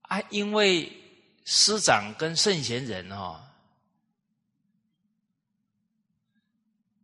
啊因为师长跟圣贤人哦，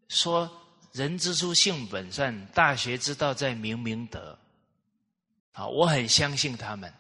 说人之初性本善，大学之道在明明德。啊，我很相信他们，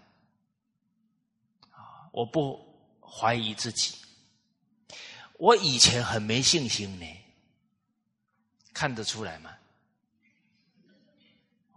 啊，我不怀疑自己。我以前很没信心呢，看得出来吗？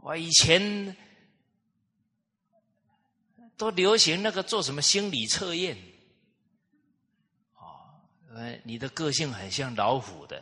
我以前。都流行那个做什么心理测验，啊，你的个性很像老虎的，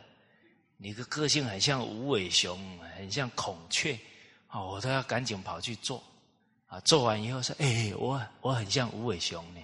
你的个性很像无尾熊，很像孔雀，哦，我都要赶紧跑去做，啊，做完以后说，哎，我我很像无尾熊呢，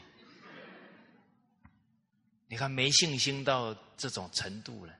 你看没信心到这种程度了，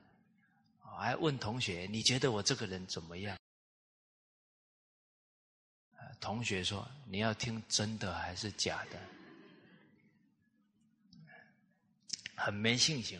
还问同学：“你觉得我这个人怎么样？”同学说：“你要听真的还是假的？”很没信心。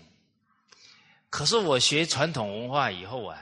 可是我学传统文化以后啊，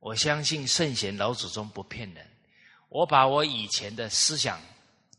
我相信圣贤老祖宗不骗人。我把我以前的思想、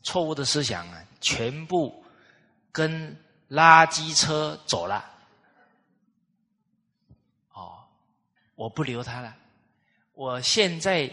错误的思想啊，全部跟垃圾车走了。哦，我不留他了。我现在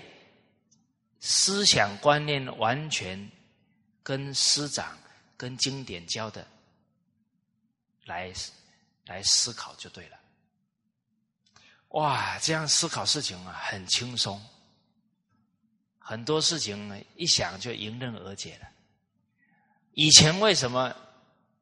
思想观念完全跟师长、跟经典教的来来思考就对了。哇，这样思考事情啊，很轻松。很多事情一想就迎刃而解了。以前为什么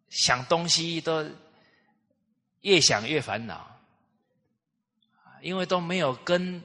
想东西都越想越烦恼？因为都没有跟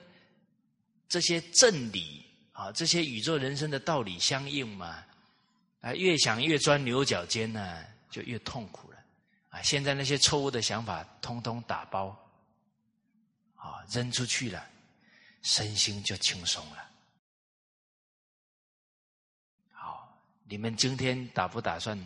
这些正理啊、这些宇宙人生的道理相应嘛。啊，越想越钻牛角尖呢，就越痛苦了。啊，现在那些错误的想法通通打包，啊，扔出去了，身心就轻松了。好你们今天打不打算，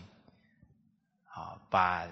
啊，把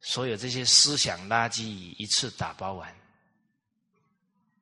所有这些思想垃圾一次打包完？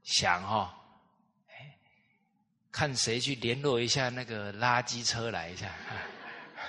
想哈，哎，看谁去联络一下那个垃圾车来一下，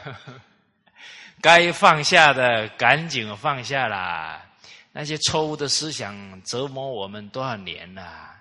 该放下的赶紧放下啦！那些错误的思想折磨我们多少年了，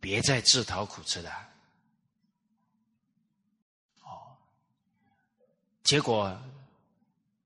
别再自讨苦吃了。哦结果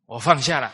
我放下了，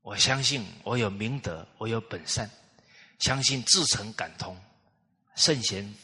我相信我有明德，我有本善，相信至诚感通，圣贤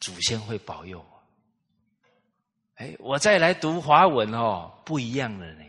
祖先会保佑我。哎，我再来读华文哦，不一样了呢，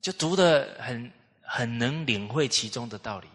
就读的很很能领会其中的道理，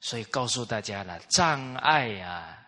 所以告诉大家了，障碍啊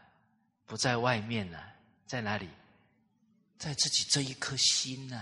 不在外面呢，在哪里？在自己这一颗心呐，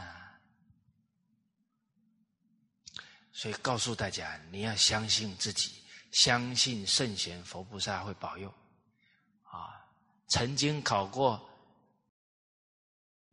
所以告诉大家，你要相信自己，相信圣贤佛菩萨会保佑。啊，曾经考过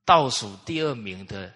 倒数第二名的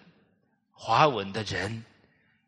华文的人，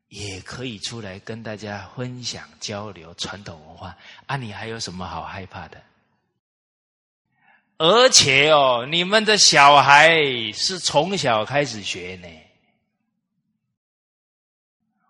也可以出来跟大家分享交流传统文化。啊，你还有什么好害怕的？而且哦，你们的小孩是从小开始学呢，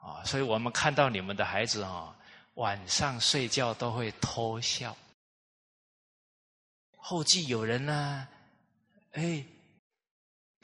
啊，所以我们看到你们的孩子哦，晚上睡觉都会偷笑。后继有人呢，哎，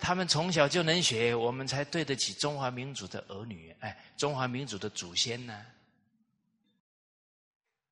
他们从小就能学，我们才对得起中华民族的儿女，哎，中华民族的祖先呢。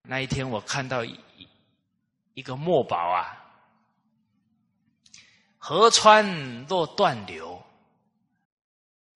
那一天我看到一一个墨宝啊。河川若断流，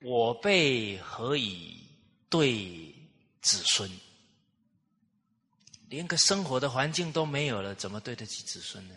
我辈何以对子孙？连个生活的环境都没有了，怎么对得起子孙呢？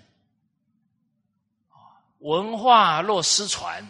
文化若失传，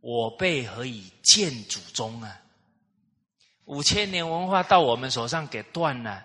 我辈何以见祖宗啊？五千年文化到我们手上给断了，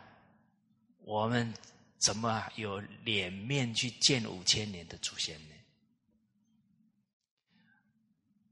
我们怎么有脸面去见五千年的祖先呢？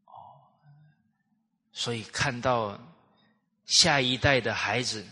哦所以看到下一代的孩子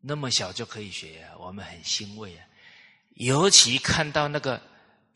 那么小就可以学啊，我们很欣慰啊。尤其看到那个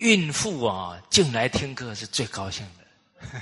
孕妇啊进来听课是最高兴的。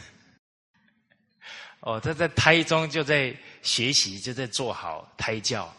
哦，他在胎中就在学习，就在做好胎教。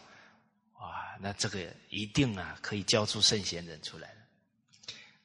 哇，那这个一定啊可以教出圣贤人出来了。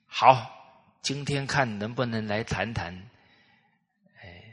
好，今天看能不能来谈谈。哎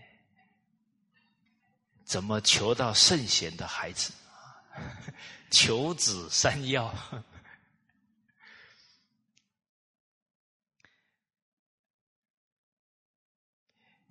怎么求到圣贤的孩子？求子三要。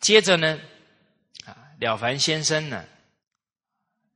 接着呢，啊，了凡先生呢，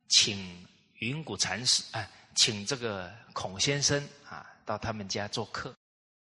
请云谷禅师啊，请这个孔先生啊，到他们家做客，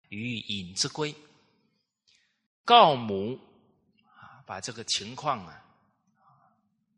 与隐之归，告母啊，把这个情况啊。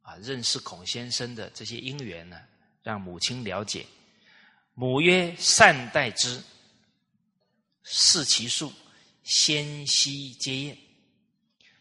啊，认识孔先生的这些因缘呢，让母亲了解。母曰：“善待之，视其数，先息皆厌。”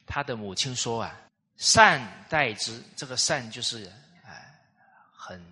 他的母亲说：“啊，善待之，这个善就是哎，很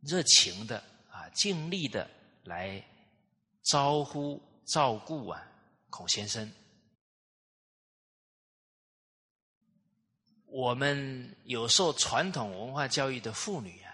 热情的啊，尽力的来招呼照顾啊，孔先生。我们有受传统文化教育的妇女啊，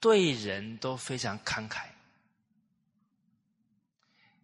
对人都非常慷慨。”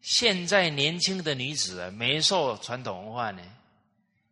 现在年轻的女子啊，没受传统文化呢，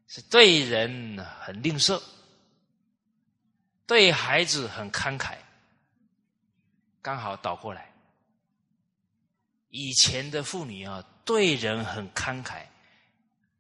是对人很吝啬，对孩子很慷慨，刚好倒过来。以前的妇女啊，对人很慷慨，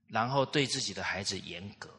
然后对自己的孩子严格，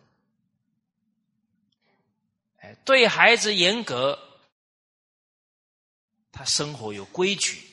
哎，对孩子严格，他生活有规矩。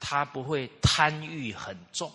他不会贪欲很重，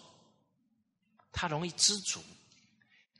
他容易知足。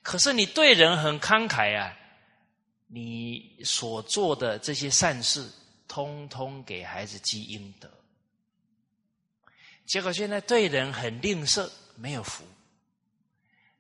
可是你对人很慷慨啊，你所做的这些善事，通通给孩子积阴德。结果现在对人很吝啬，没有福；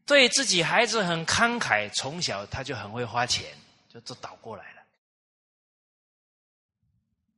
对自己孩子很慷慨，从小他就很会花钱，就都倒过来了。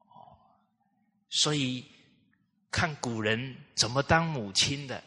哦，所以。看古人怎么当母亲的，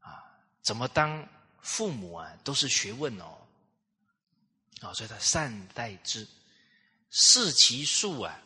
啊，怎么当父母啊，都是学问哦。啊，所以他善待之，视其数啊，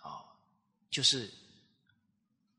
啊，就是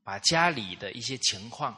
把家里的一些情况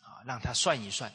啊，让他算一算。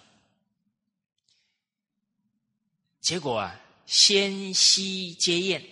结果啊，先息皆厌。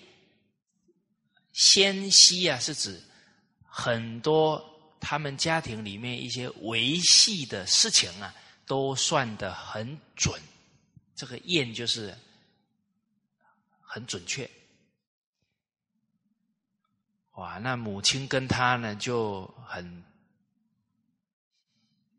先息啊，是指。很多他们家庭里面一些维系的事情啊，都算得很准。这个验就是很准确。哇，那母亲跟他呢就很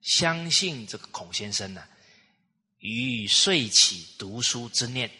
相信这个孔先生呢，于睡起读书之念，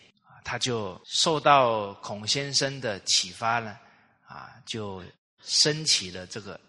他就受到孔先生的启发呢，啊，就。升起了这个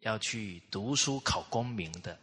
要去读书考功名的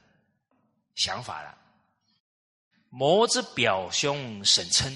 想法了。魔之表兄沈琛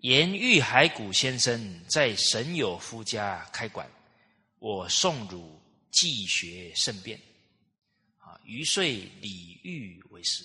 言玉海谷先生在沈有夫家开馆，我送汝寄学圣便。啊，余岁李煜为师，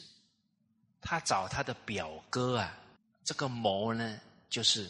他找他的表哥啊，这个谋呢，就是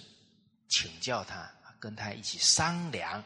请教他，跟他一起商量。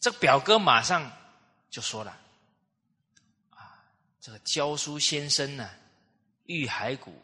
这表哥马上就说了：“啊，这个教书先生呢，玉海谷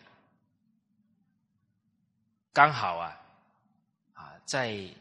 刚好啊，啊，在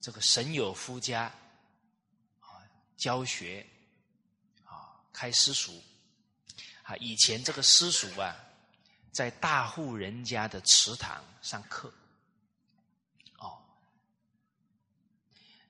这个沈有夫家啊教学啊开私塾啊，以前这个私塾啊，在大户人家的祠堂上课。”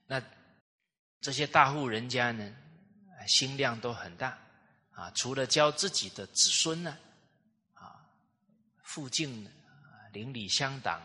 那这些大户人家呢，心量都很大啊！除了教自己的子孙呢，啊，附近邻里乡党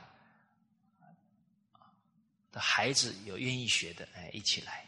的孩子有愿意学的，哎，一起来。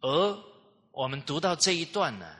而我们读到这一段呢，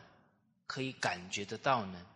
可以感觉得到呢，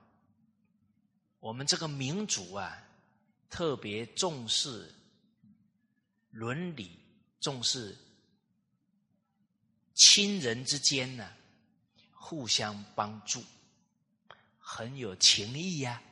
我们这个民族啊，特别重视。伦理重视亲人之间呢，互相帮助，很有情义呀。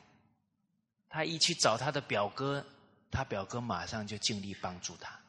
他一去找他的表哥，他表哥马上就尽力帮助他。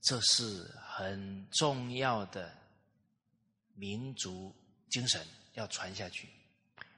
这是很重要的民族精神，要传下去，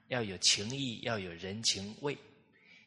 要有情义，要有人情味。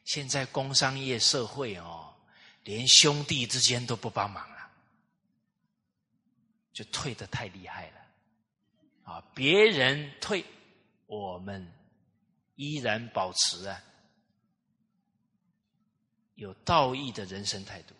现在工商业社会哦。连兄弟之间都不帮忙了，就退的太厉害了，啊！别人退，我们依然保持啊有道义的人生态度。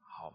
好，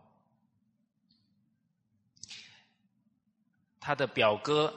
他的表哥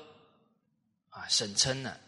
啊沈琛呢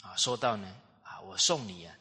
啊说到呢啊我送你啊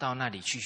到那里去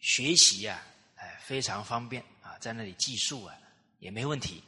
学习呀，哎非常方便啊，在那里寄宿啊也没问题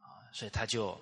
啊，所以他就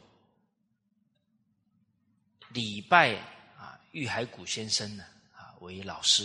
礼拜啊玉海谷先生呢啊为老师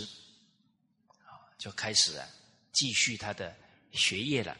啊就开始啊继续他的学业了。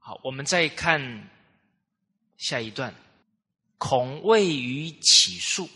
好，我们再看下一段。孔未于起诉，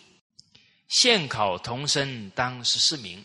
现考童生当十四名，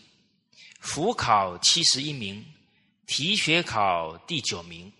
辅考七十一名，提学考第九名。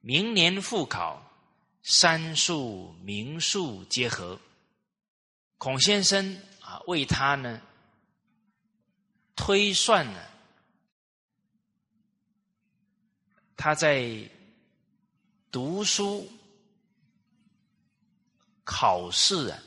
明年复考，三数名数结合。孔先生啊，为他呢推算了，他在。读书、考试啊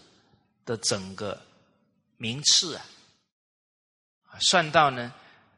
的整个名次啊，算到呢，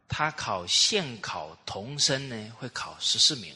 他考县考童生呢会考十四名。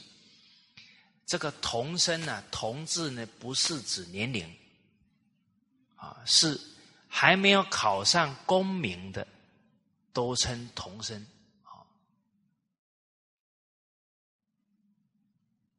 这个童生呢，童字呢不是指年龄，啊，是还没有考上功名的，都称童生。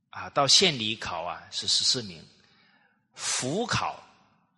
啊，到县里考啊是十四名，府考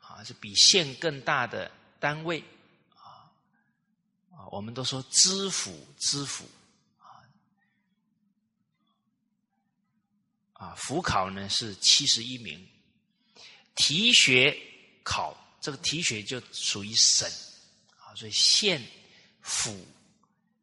啊是比县更大的单位，我们都说知府知府。啊啊，府考呢是七十一名，提学考这个提学就属于省。啊，所以县府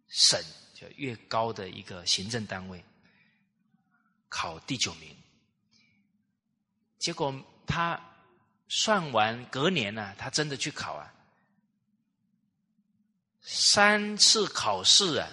省就越高的一个行政单位。考第九名，结果他算完隔年呢，他真的去考啊，三次考试啊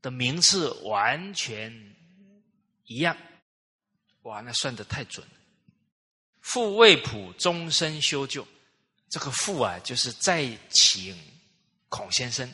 的名次完全一样，哇，那算的太准了。复未普终身修旧，这个复啊，就是再请孔先生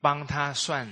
帮他算。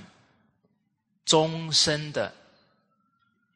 终身的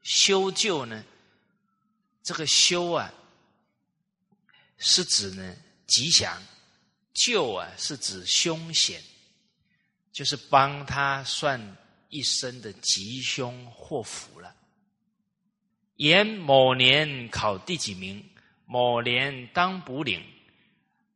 修旧呢？这个修啊，是指呢吉祥；救啊，是指凶险，就是帮他算一生的吉凶祸福了。言某年考第几名？某年当补领，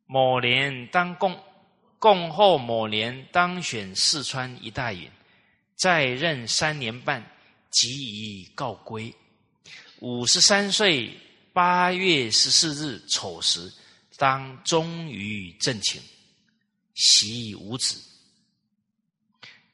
某年当贡，贡后某年当选四川一大尹。在任三年半，即已告归。五十三岁八月十四日丑时，当终于正寝，习五子，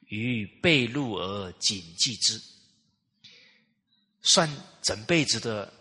于被禄而谨记之。算整辈子的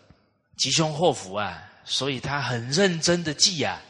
吉凶祸福啊，所以他很认真的记啊，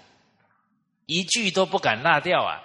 一句都不敢落掉啊，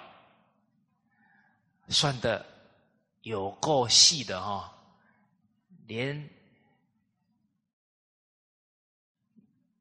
算的。有够细的哈，连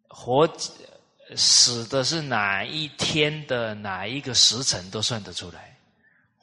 活死的是哪一天的哪一个时辰都算得出来。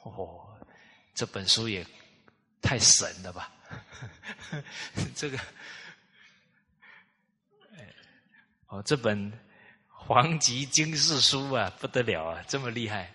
哦，这本书也太神了吧！这个，哦，这本黄极经世书啊，不得了啊，这么厉害，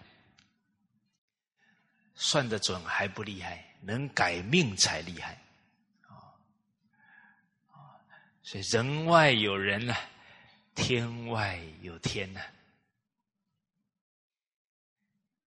算得准还不厉害。能改命才厉害，所以人外有人呐，天外有天呐。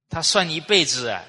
他算一辈子啊，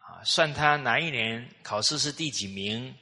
啊，算他哪一年考试是第几名，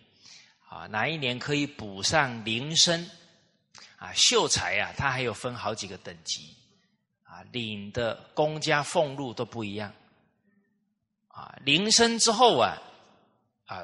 啊，哪一年可以补上铃声，啊，秀才啊，他还有分好几个等级，啊，领的公家俸禄都不一样，啊，铃声之后啊。啊，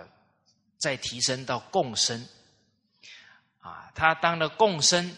再提升到贡生，啊，他当了贡生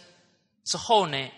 之后呢，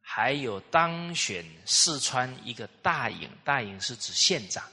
还有当选四川一个大营，大营是指县长，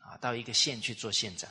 啊，到一个县去做县长，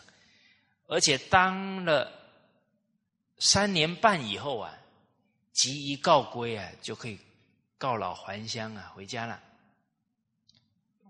而且当了三年半以后啊，即一告归啊，就可以告老还乡啊，回家了，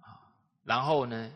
啊，然后呢，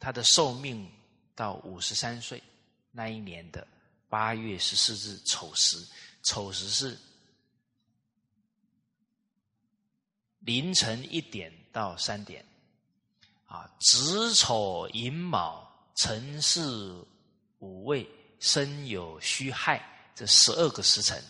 他的寿命。到五十三岁那一年的八月十四日丑时，丑时是凌晨一点到三点，啊，子丑寅卯辰巳午未申酉戌亥这十二个时辰，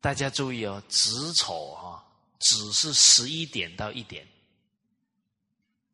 大家注意哦，子丑啊，子是十一点到一点，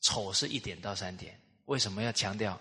丑是一点到三点，为什么要强调？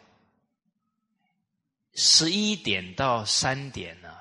十一点到三点呢，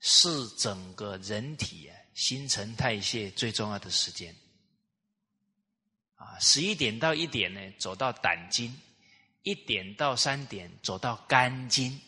是整个人体新陈代谢最重要的时间。啊，十一点到一点呢，走到胆经；一点到三点，走到肝经。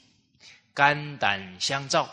肝胆相照，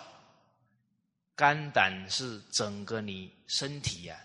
肝胆是整个你身体呀，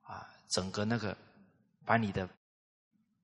啊，整个那个把你的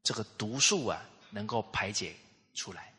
这个毒素啊，能够排解出来。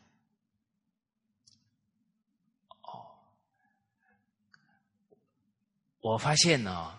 我发现呢，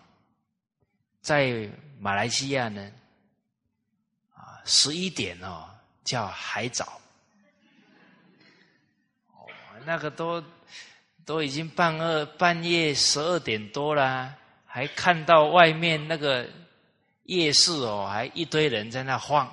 在马来西亚呢，啊，十一点哦叫海早，哦，那个都都已经半二半夜十二点多了，还看到外面那个夜市哦，还一堆人在那晃，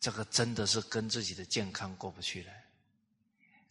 这个真的是跟自己的健康过不去了，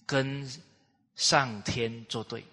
跟上天作对。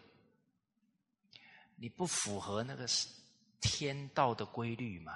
你不符合那个天道的规律嘛？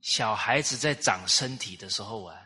小孩子在长身体的时候啊，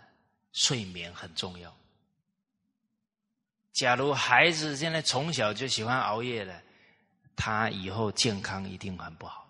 睡眠很重要。假如孩子现在从小就喜欢熬夜了，他以后健康一定很不好。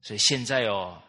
所以现在哦，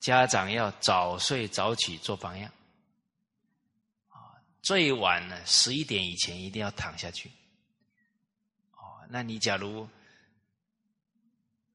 家长要早睡早起做榜样。最晚呢，十一点以前一定要躺下去。哦，那你假如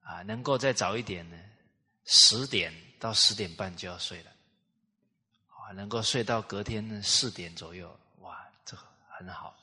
啊，能够再早一点呢，十点到十点半就要睡了。啊，能够睡到隔天呢四点左右，哇，这个很好，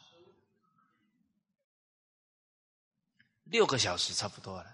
六个小时差不多了。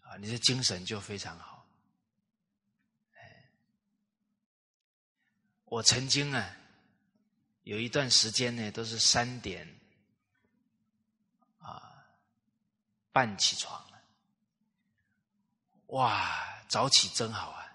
啊，你的精神就非常好。哎，我曾经啊。有一段时间呢，都是三点啊半起床，哇，早起真好啊！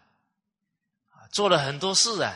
啊，做了很多事啊，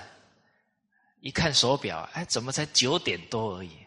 一看手表，哎，怎么才九点多而已？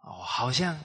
哦，好像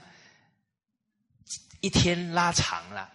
一天拉长了。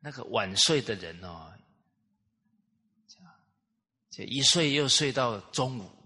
那个晚睡的人哦，就一睡又睡到中午。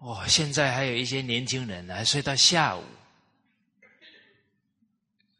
哦，现在还有一些年轻人还睡到下午，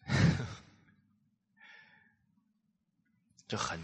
就很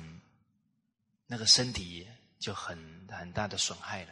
那个身体就很很大的损害了。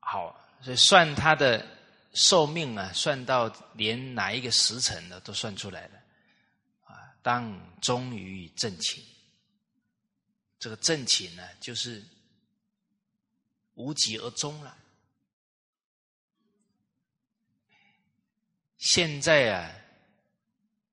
好，所以算他的寿命啊，算到连哪一个时辰呢都算出来了啊。当终于正寝。这个正寝呢，就是无疾而终了。现在啊，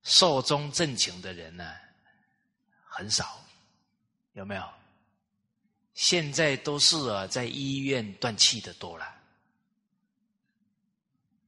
寿终正寝的人呢，很少，有没有？现在都是啊，在医院断气的多了。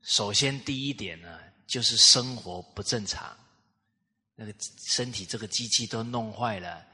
首先第一点呢，就是生活不正常，那个身体这个机器都弄坏了。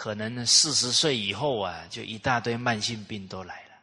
可能呢，四十岁以后啊，就一大堆慢性病都来了，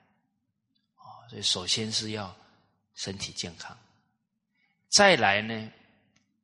哦，所以首先是要身体健康，再来呢，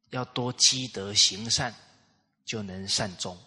要多积德行善，就能善终。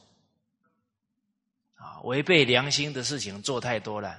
啊，违背良心的事情做太多了，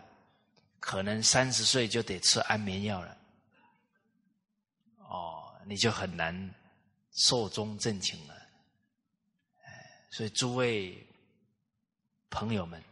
可能三十岁就得吃安眠药了，哦，你就很难寿终正寝了。哎，所以诸位。朋友们，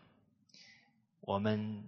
我们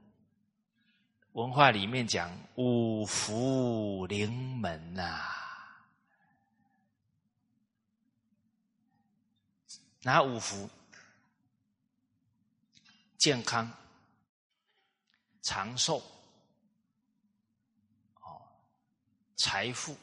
文化里面讲五福临门呐，哪五福？健康、长寿、哦，财富，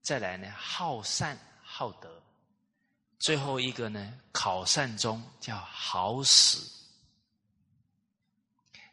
再来呢，好善。好德，最后一个呢，考善终叫好死。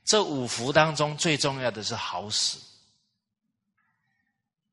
这五福当中最重要的是好死，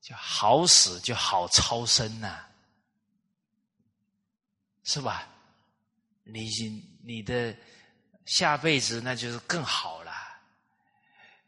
就好死就好超生呐，是吧？你你的下辈子那就是更好了。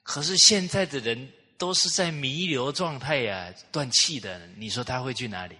可是现在的人都是在弥留状态呀，断气的，你说他会去哪里？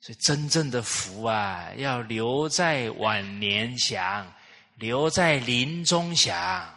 所以真正的福啊，要留在晚年享，留在临终享。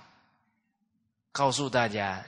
告诉大家，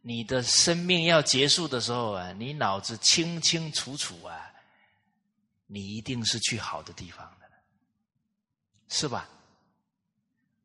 你的生命要结束的时候啊，你脑子清清楚楚啊，你一定是去好的地方的，是吧？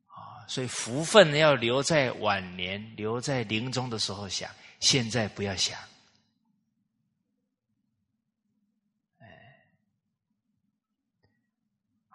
啊，所以福分要留在晚年，留在临终的时候想，现在不要想。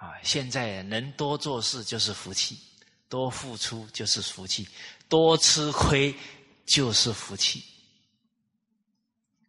啊，现在能多做事就是福气，多付出就是福气，多吃亏就是福气。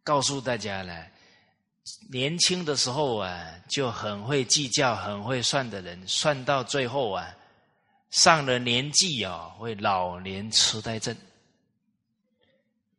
告诉大家呢，年轻的时候啊，就很会计较、很会算的人，算到最后啊，上了年纪啊，会老年痴呆症。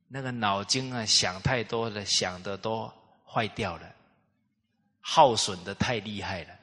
那个脑筋啊，想太多了，想的都坏掉了，耗损的太厉害了。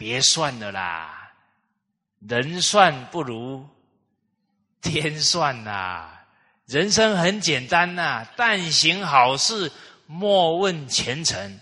别算了啦，人算不如天算呐。人生很简单呐，但行好事，莫问前程。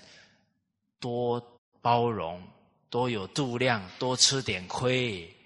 多包容，多有度量，多吃点亏，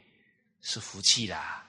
是福气啦。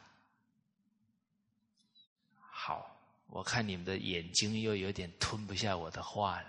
好，我看你们的眼睛又有点吞不下我的话了，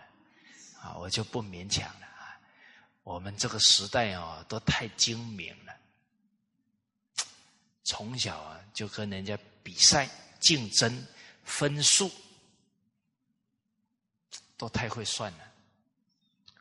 啊，我就不勉强了。我们这个时代哦，都太精明了。从小啊，就跟人家比赛、竞争、分数，都太会算了。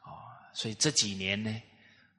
哦，所以这几年呢，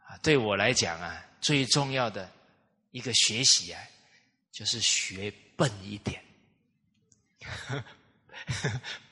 啊，对我来讲啊，最重要的一个学习啊，就是学笨一点。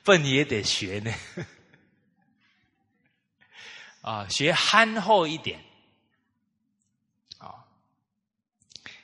笨也得学呢。啊，学憨厚一点，啊，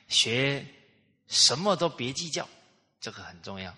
学什么都别计较，这个很重要。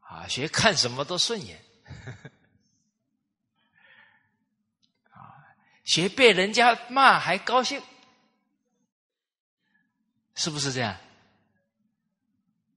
啊，学看什么都顺眼，啊，学被人家骂还高兴，是不是这样？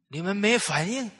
你们没反应？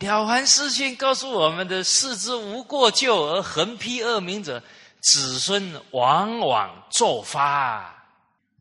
了凡四训告诉我们的：世之无过咎而横批恶名者，子孙往往作发。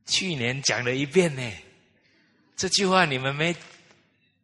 去年讲了一遍呢，这句话你们没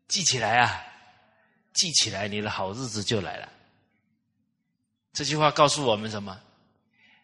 记起来啊？记起来，你的好日子就来了。这句话告诉我们什么？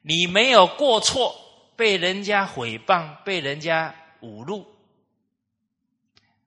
你没有过错，被人家毁谤，被人家侮辱，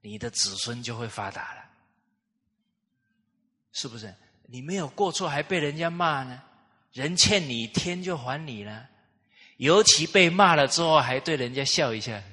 你的子孙就会发达了。是不是？你没有过错，还被人家骂呢？人欠你，天就还你了。尤其被骂了之后，还对人家笑一下。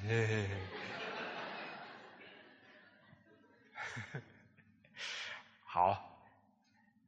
好，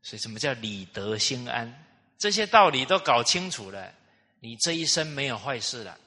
所以什么叫理得心安？这些道理都搞清楚了，你这一生没有坏事了。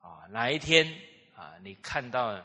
啊，哪一天啊，你看到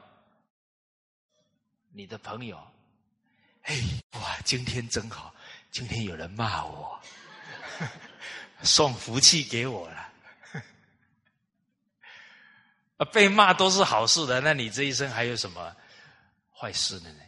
你的朋友？哎，哇！今天真好，今天有人骂我，送福气给我了。被骂都是好事的，那你这一生还有什么坏事的呢？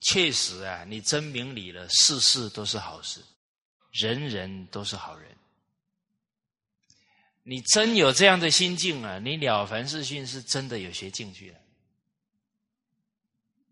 确实啊，你真明理了，事事都是好事，人人都是好人。你真有这样的心境啊，你了凡四训是真的有学进去了。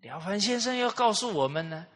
了凡先生要告诉我们呢，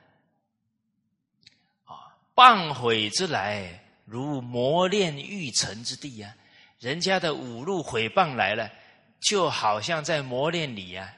啊，谤毁之来，如磨练玉成之地啊！人家的五路毁谤来了，就好像在磨练你呀，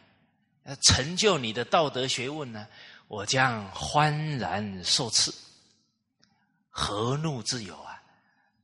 成就你的道德学问呢。我将欢然受赐，何怒之有啊？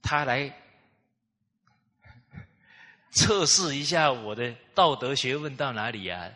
他来测试一下我的道德学问到哪里呀？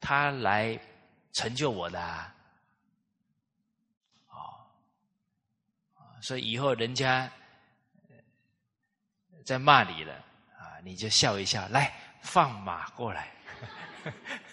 他来。成就我的啊！哦，所以以后人家在骂你了啊，你就笑一笑，来放马过来，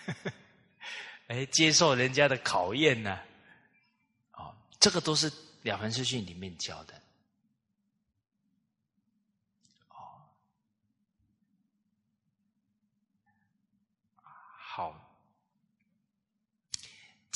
哎，接受人家的考验呢、啊。哦，这个都是《了凡四训》里面教的。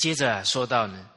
接着说到呢。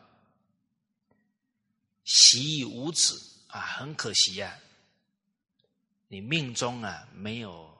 习以无子啊，很可惜呀！你命中啊没有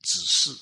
子嗣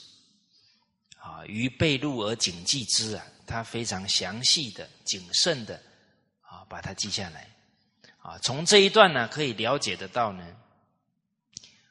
啊，于被录而谨记之啊，他非常详细的、谨慎的啊，把它记下来啊。从这一段呢，可以了解得到呢，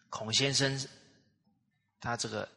孔先生他这个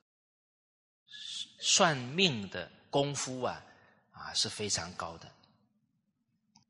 算命的功夫啊啊是非常高的。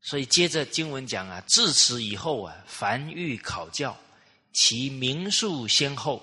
所以接着经文讲啊，自此以后啊，凡欲考教，其名数先后，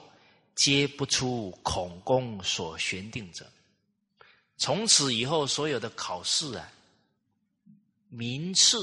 皆不出孔公所选定者。从此以后，所有的考试啊，名次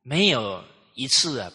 没有一次啊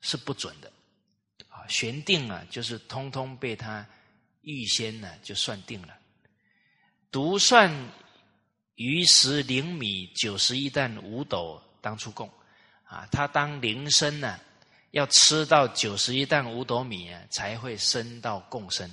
是不准的啊，选定啊，就是通通被他预先呢就算定了，独算。于时灵米九十一担五斗当初供，啊，他当灵生呢，要吃到九十一担五斗米啊，才会升到贡生。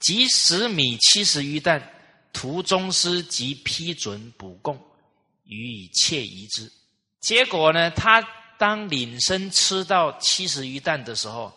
即十米七十余担，途中师即批准补供，予以切疑之。结果呢，他当领生吃到七十余担的时候，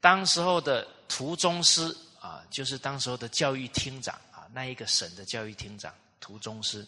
当时候的途中师啊，就是当时候的教育厅长啊，那一个省的教育厅长。途中师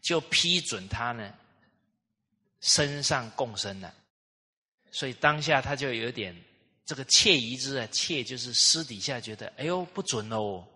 就批准他呢，身上共生了，所以当下他就有点这个窃疑之啊，窃就是私底下觉得，哎呦不准哦，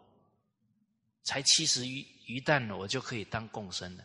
才七十余余担我就可以当共生了。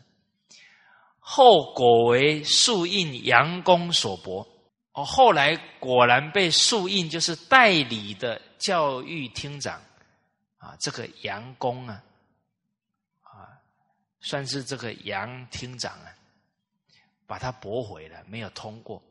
后果为树印杨公所驳，哦，后来果然被树印就是代理的教育厅长啊，这个杨公啊。算是这个杨厅长啊，把他驳回了，没有通过。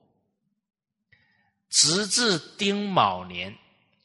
直至丁卯年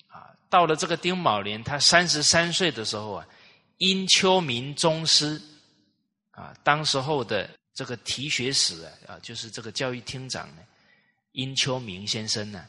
啊，到了这个丁卯年，他三十三岁的时候啊，殷秋明宗师啊，当时候的这个提学使啊，就是这个教育厅长呢，殷秋明先生呢，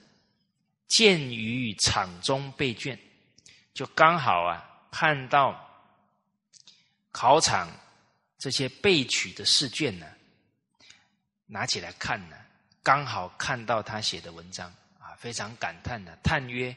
见于场中备卷，就刚好啊，看到考场。这些备取的试卷呢，拿起来看呢，刚好看到他写的文章啊，非常感叹的，叹曰：“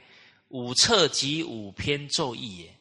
五策及五篇奏议也，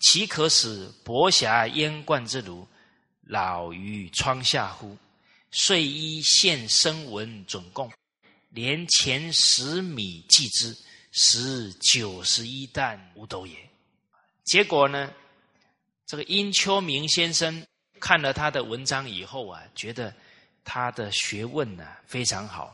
岂可使薄霞烟冠之炉，老于窗下乎？”遂依现生文准供，连前十米计之，十九十一担五斗也。结果呢，这个殷秋明先生。看了他的文章以后啊，觉得他的学问呢非常好，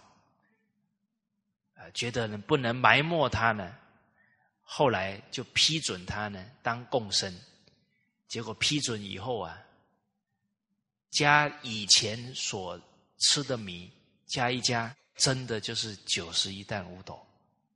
啊，觉得呢不能埋没他呢，后来就批准他呢当共生。结果批准以后啊，加以前所吃的米加一加，真的就是九十一担五斗，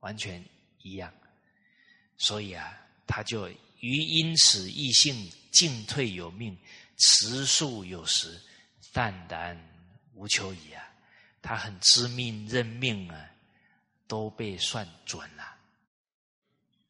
完全一样。所以啊，他就于因此异性进退有命。持数有时，淡然无求矣啊！他很知命认命啊，都被算准了。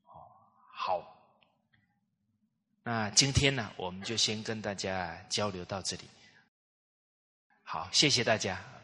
哦，好，那今天呢，我们就先跟大家交流到这里。好，谢谢大家。